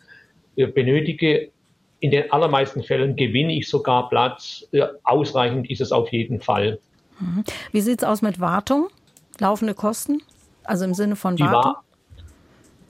äh, benötige. In den allermeisten Fällen gewinne ich sogar Platz. Äh, ausreichend ist es auf jeden Fall. Mhm. Wie sieht es aus mit Wartung? Laufende Kosten? Also im Sinne von Wartung?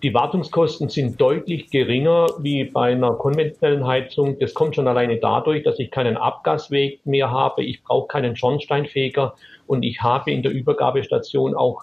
Die Wartungskosten sind deutlich geringer wie bei einer konventionellen Heizung. Das kommt schon alleine dadurch, dass ich keinen Abgasweg mehr habe. Ich brauche keinen Schornsteinfeger und ich habe in der Übergabestation auch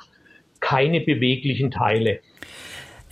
keine beweglichen Teile.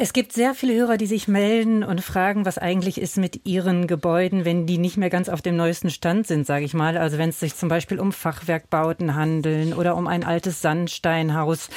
Es gibt sehr viele Hörer, die sich melden und fragen, was eigentlich ist mit ihren Gebäuden, wenn die nicht mehr ganz auf dem neuesten Stand sind, sage ich mal. Also wenn es sich zum Beispiel um Fachwerkbauten handeln oder um ein altes Sandsteinhaus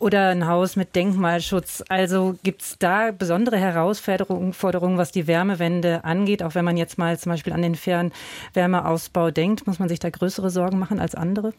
oder ein Haus mit Denkmalschutz. Also gibt es da besondere Herausforderungen, was die Wärmewende angeht? Auch wenn man jetzt mal zum Beispiel an den Fernwärmeausbau denkt, muss man sich da größere Sorgen machen als andere?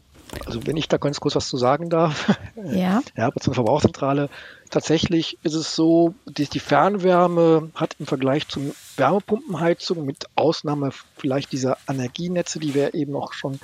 Also wenn ich da ganz kurz was zu sagen darf. Ja. Ja, zur Verbrauchszentrale. Tatsächlich ist es so, die, die Fernwärme hat im Vergleich zur Wärmepumpenheizung mit Ausnahme vielleicht dieser Energienetze, die wir eben auch schon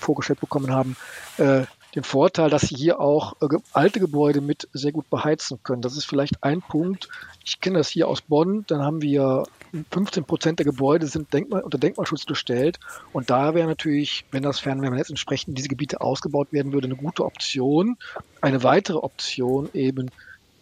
vorgestellt bekommen haben, äh, den Vorteil, dass sie hier auch äh, alte Gebäude mit sehr gut beheizen können. Das ist vielleicht ein Punkt. Ich kenne das hier aus Bonn. Dann haben wir 15 Prozent der Gebäude sind Denkmal, unter Denkmalschutz gestellt. Und da wäre natürlich, wenn das Fernwärmenetz entsprechend diese Gebiete ausgebaut werden würde, eine gute Option. Eine weitere Option eben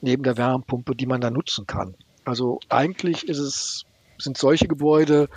neben der Wärmepumpe, die man da nutzen kann. Also eigentlich es, sind solche Gebäude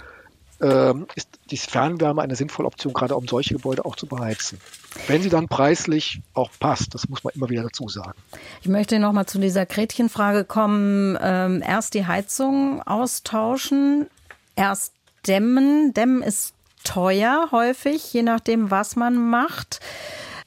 ähm, ist die Fernwärme eine sinnvolle Option, gerade um solche Gebäude auch zu beheizen. Wenn sie dann preislich auch passt, das muss man immer wieder dazu sagen. Ich möchte noch mal zu dieser Gretchenfrage kommen. Ähm, erst die Heizung austauschen, erst dämmen. Dämmen ist teuer häufig, je nachdem, was man macht.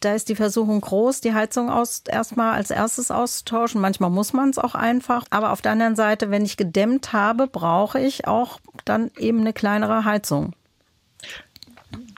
Da ist die Versuchung groß, die Heizung aus, erstmal als erstes auszutauschen. Manchmal muss man es auch einfach. Aber auf der anderen Seite, wenn ich gedämmt habe, brauche ich auch dann eben eine kleinere Heizung.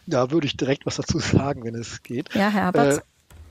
Da würde ich direkt was dazu sagen, wenn es geht. Ja, Herr Herberts. Äh,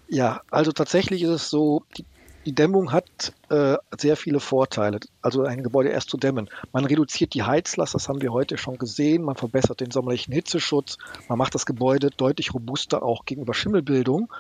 ja, also tatsächlich ist es so, die, die Dämmung hat äh, sehr viele Vorteile, also ein Gebäude erst zu dämmen. Man reduziert die Heizlast, das haben wir heute schon gesehen, man verbessert den sommerlichen Hitzeschutz, man macht das Gebäude deutlich robuster auch gegenüber Schimmelbildung.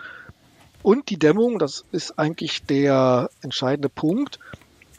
Und die Dämmung, das ist eigentlich der entscheidende Punkt,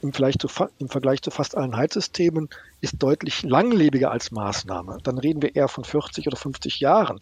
im, zu, im Vergleich zu fast allen Heizsystemen, ist deutlich langlebiger als Maßnahme. Dann reden wir eher von 40 oder 50 Jahren.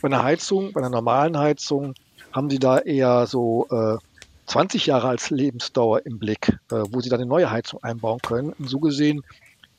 Bei einer Heizung, bei einer normalen Heizung, haben Sie da eher so äh, 20 Jahre als Lebensdauer im Blick, äh, wo sie dann eine neue Heizung einbauen können. Und so gesehen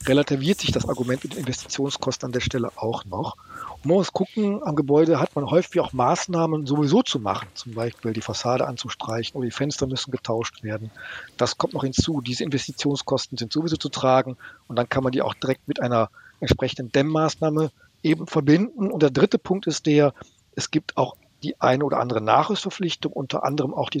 relativiert sich das Argument mit den Investitionskosten an der Stelle auch noch. Und man muss gucken, am Gebäude hat man häufig auch Maßnahmen sowieso zu machen, zum Beispiel die Fassade anzustreichen oder die Fenster müssen getauscht werden. Das kommt noch hinzu. Diese Investitionskosten sind sowieso zu tragen und dann kann man die auch direkt mit einer entsprechenden Dämmmaßnahme eben verbinden. Und der dritte Punkt ist der, es gibt auch die eine oder andere Nachrüstverpflichtung, unter anderem auch die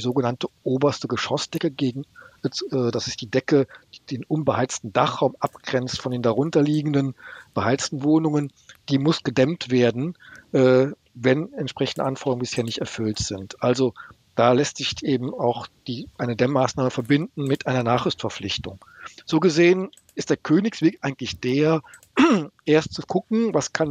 sogenannte oberste Geschossdecke gegen, äh, das ist die Decke, die den unbeheizten Dachraum abgrenzt von den darunterliegenden beheizten Wohnungen. Die muss gedämmt werden, äh, wenn entsprechende Anforderungen bisher nicht erfüllt sind. Also da lässt sich eben auch die, eine Dämmmaßnahme verbinden mit einer Nachrüstverpflichtung. So gesehen ist der Königsweg eigentlich der, erst zu gucken, was kann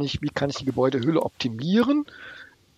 ich, wie kann ich die Gebäudehülle optimieren,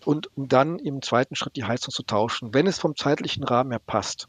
und um dann im zweiten Schritt die Heizung zu tauschen, wenn es vom zeitlichen Rahmen her passt.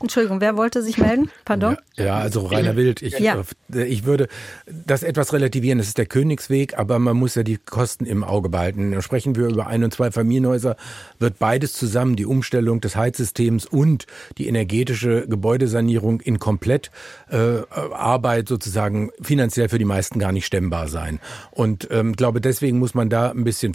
Entschuldigung, wer wollte sich melden? Pardon? Ja, ja also Rainer Wild. Ich, ja. Äh, ich würde das etwas relativieren. Das ist der Königsweg, aber man muss ja die Kosten im Auge behalten. Sprechen wir über ein- und zwei Familienhäuser, wird beides zusammen, die Umstellung des Heizsystems und die energetische Gebäudesanierung in komplett äh, Arbeit sozusagen finanziell für die meisten gar nicht stemmbar sein. Und ähm, glaube, deswegen muss man da ein bisschen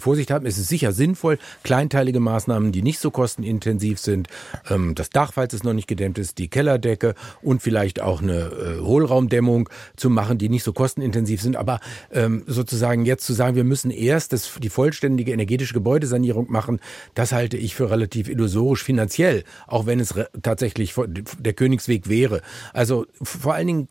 Vorsicht haben. Es ist sicher sinnvoll, kleinteilige Maßnahmen, die nicht so kostenintensiv sind, ähm, das Dach, falls es noch nicht nicht gedämmt ist, die Kellerdecke und vielleicht auch eine äh, Hohlraumdämmung zu machen, die nicht so kostenintensiv sind. Aber ähm, sozusagen jetzt zu sagen, wir müssen erst das, die vollständige energetische Gebäudesanierung machen, das halte ich für relativ illusorisch finanziell, auch wenn es tatsächlich der Königsweg wäre. Also vor allen Dingen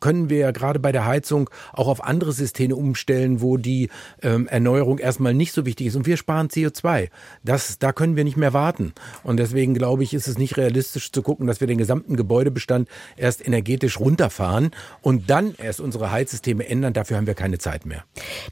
können wir ja gerade bei der Heizung auch auf andere Systeme umstellen, wo die ähm, Erneuerung erstmal nicht so wichtig ist. Und wir sparen CO2. Das, da können wir nicht mehr warten. Und deswegen glaube ich, ist es nicht realistisch zu gucken, dass wir den gesamten Gebäudebestand erst energetisch runterfahren und dann erst unsere Heizsysteme ändern. Dafür haben wir keine Zeit mehr.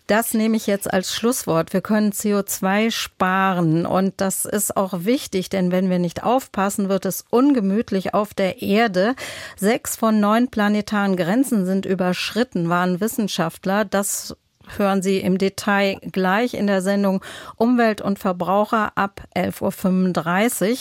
Das nehme ich jetzt als Schlusswort. Wir können CO2 sparen und das ist auch wichtig, denn wenn wir nicht aufpassen, wird es ungemütlich auf der Erde. Sechs von neun planetaren Grenzen sind überschritten, waren Wissenschaftler. Das hören Sie im Detail gleich in der Sendung Umwelt und Verbraucher ab 11.35 Uhr.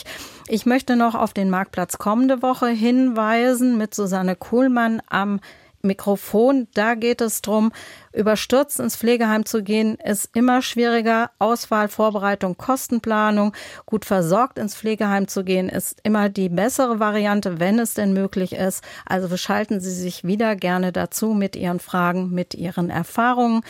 Ich möchte noch auf den Marktplatz kommende Woche hinweisen mit Susanne Kuhlmann am Mikrofon. Da geht es darum, überstürzt ins Pflegeheim zu gehen, ist immer schwieriger. Auswahl, Vorbereitung, Kostenplanung. Gut versorgt ins Pflegeheim zu gehen, ist immer die bessere Variante, wenn es denn möglich ist. Also schalten Sie sich wieder gerne dazu mit Ihren Fragen, mit Ihren Erfahrungen.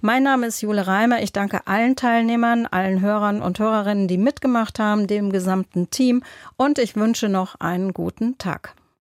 Mein Name ist Jule Reimer. Ich danke allen Teilnehmern, allen Hörern und Hörerinnen, die mitgemacht haben, dem gesamten Team und ich wünsche noch einen guten Tag.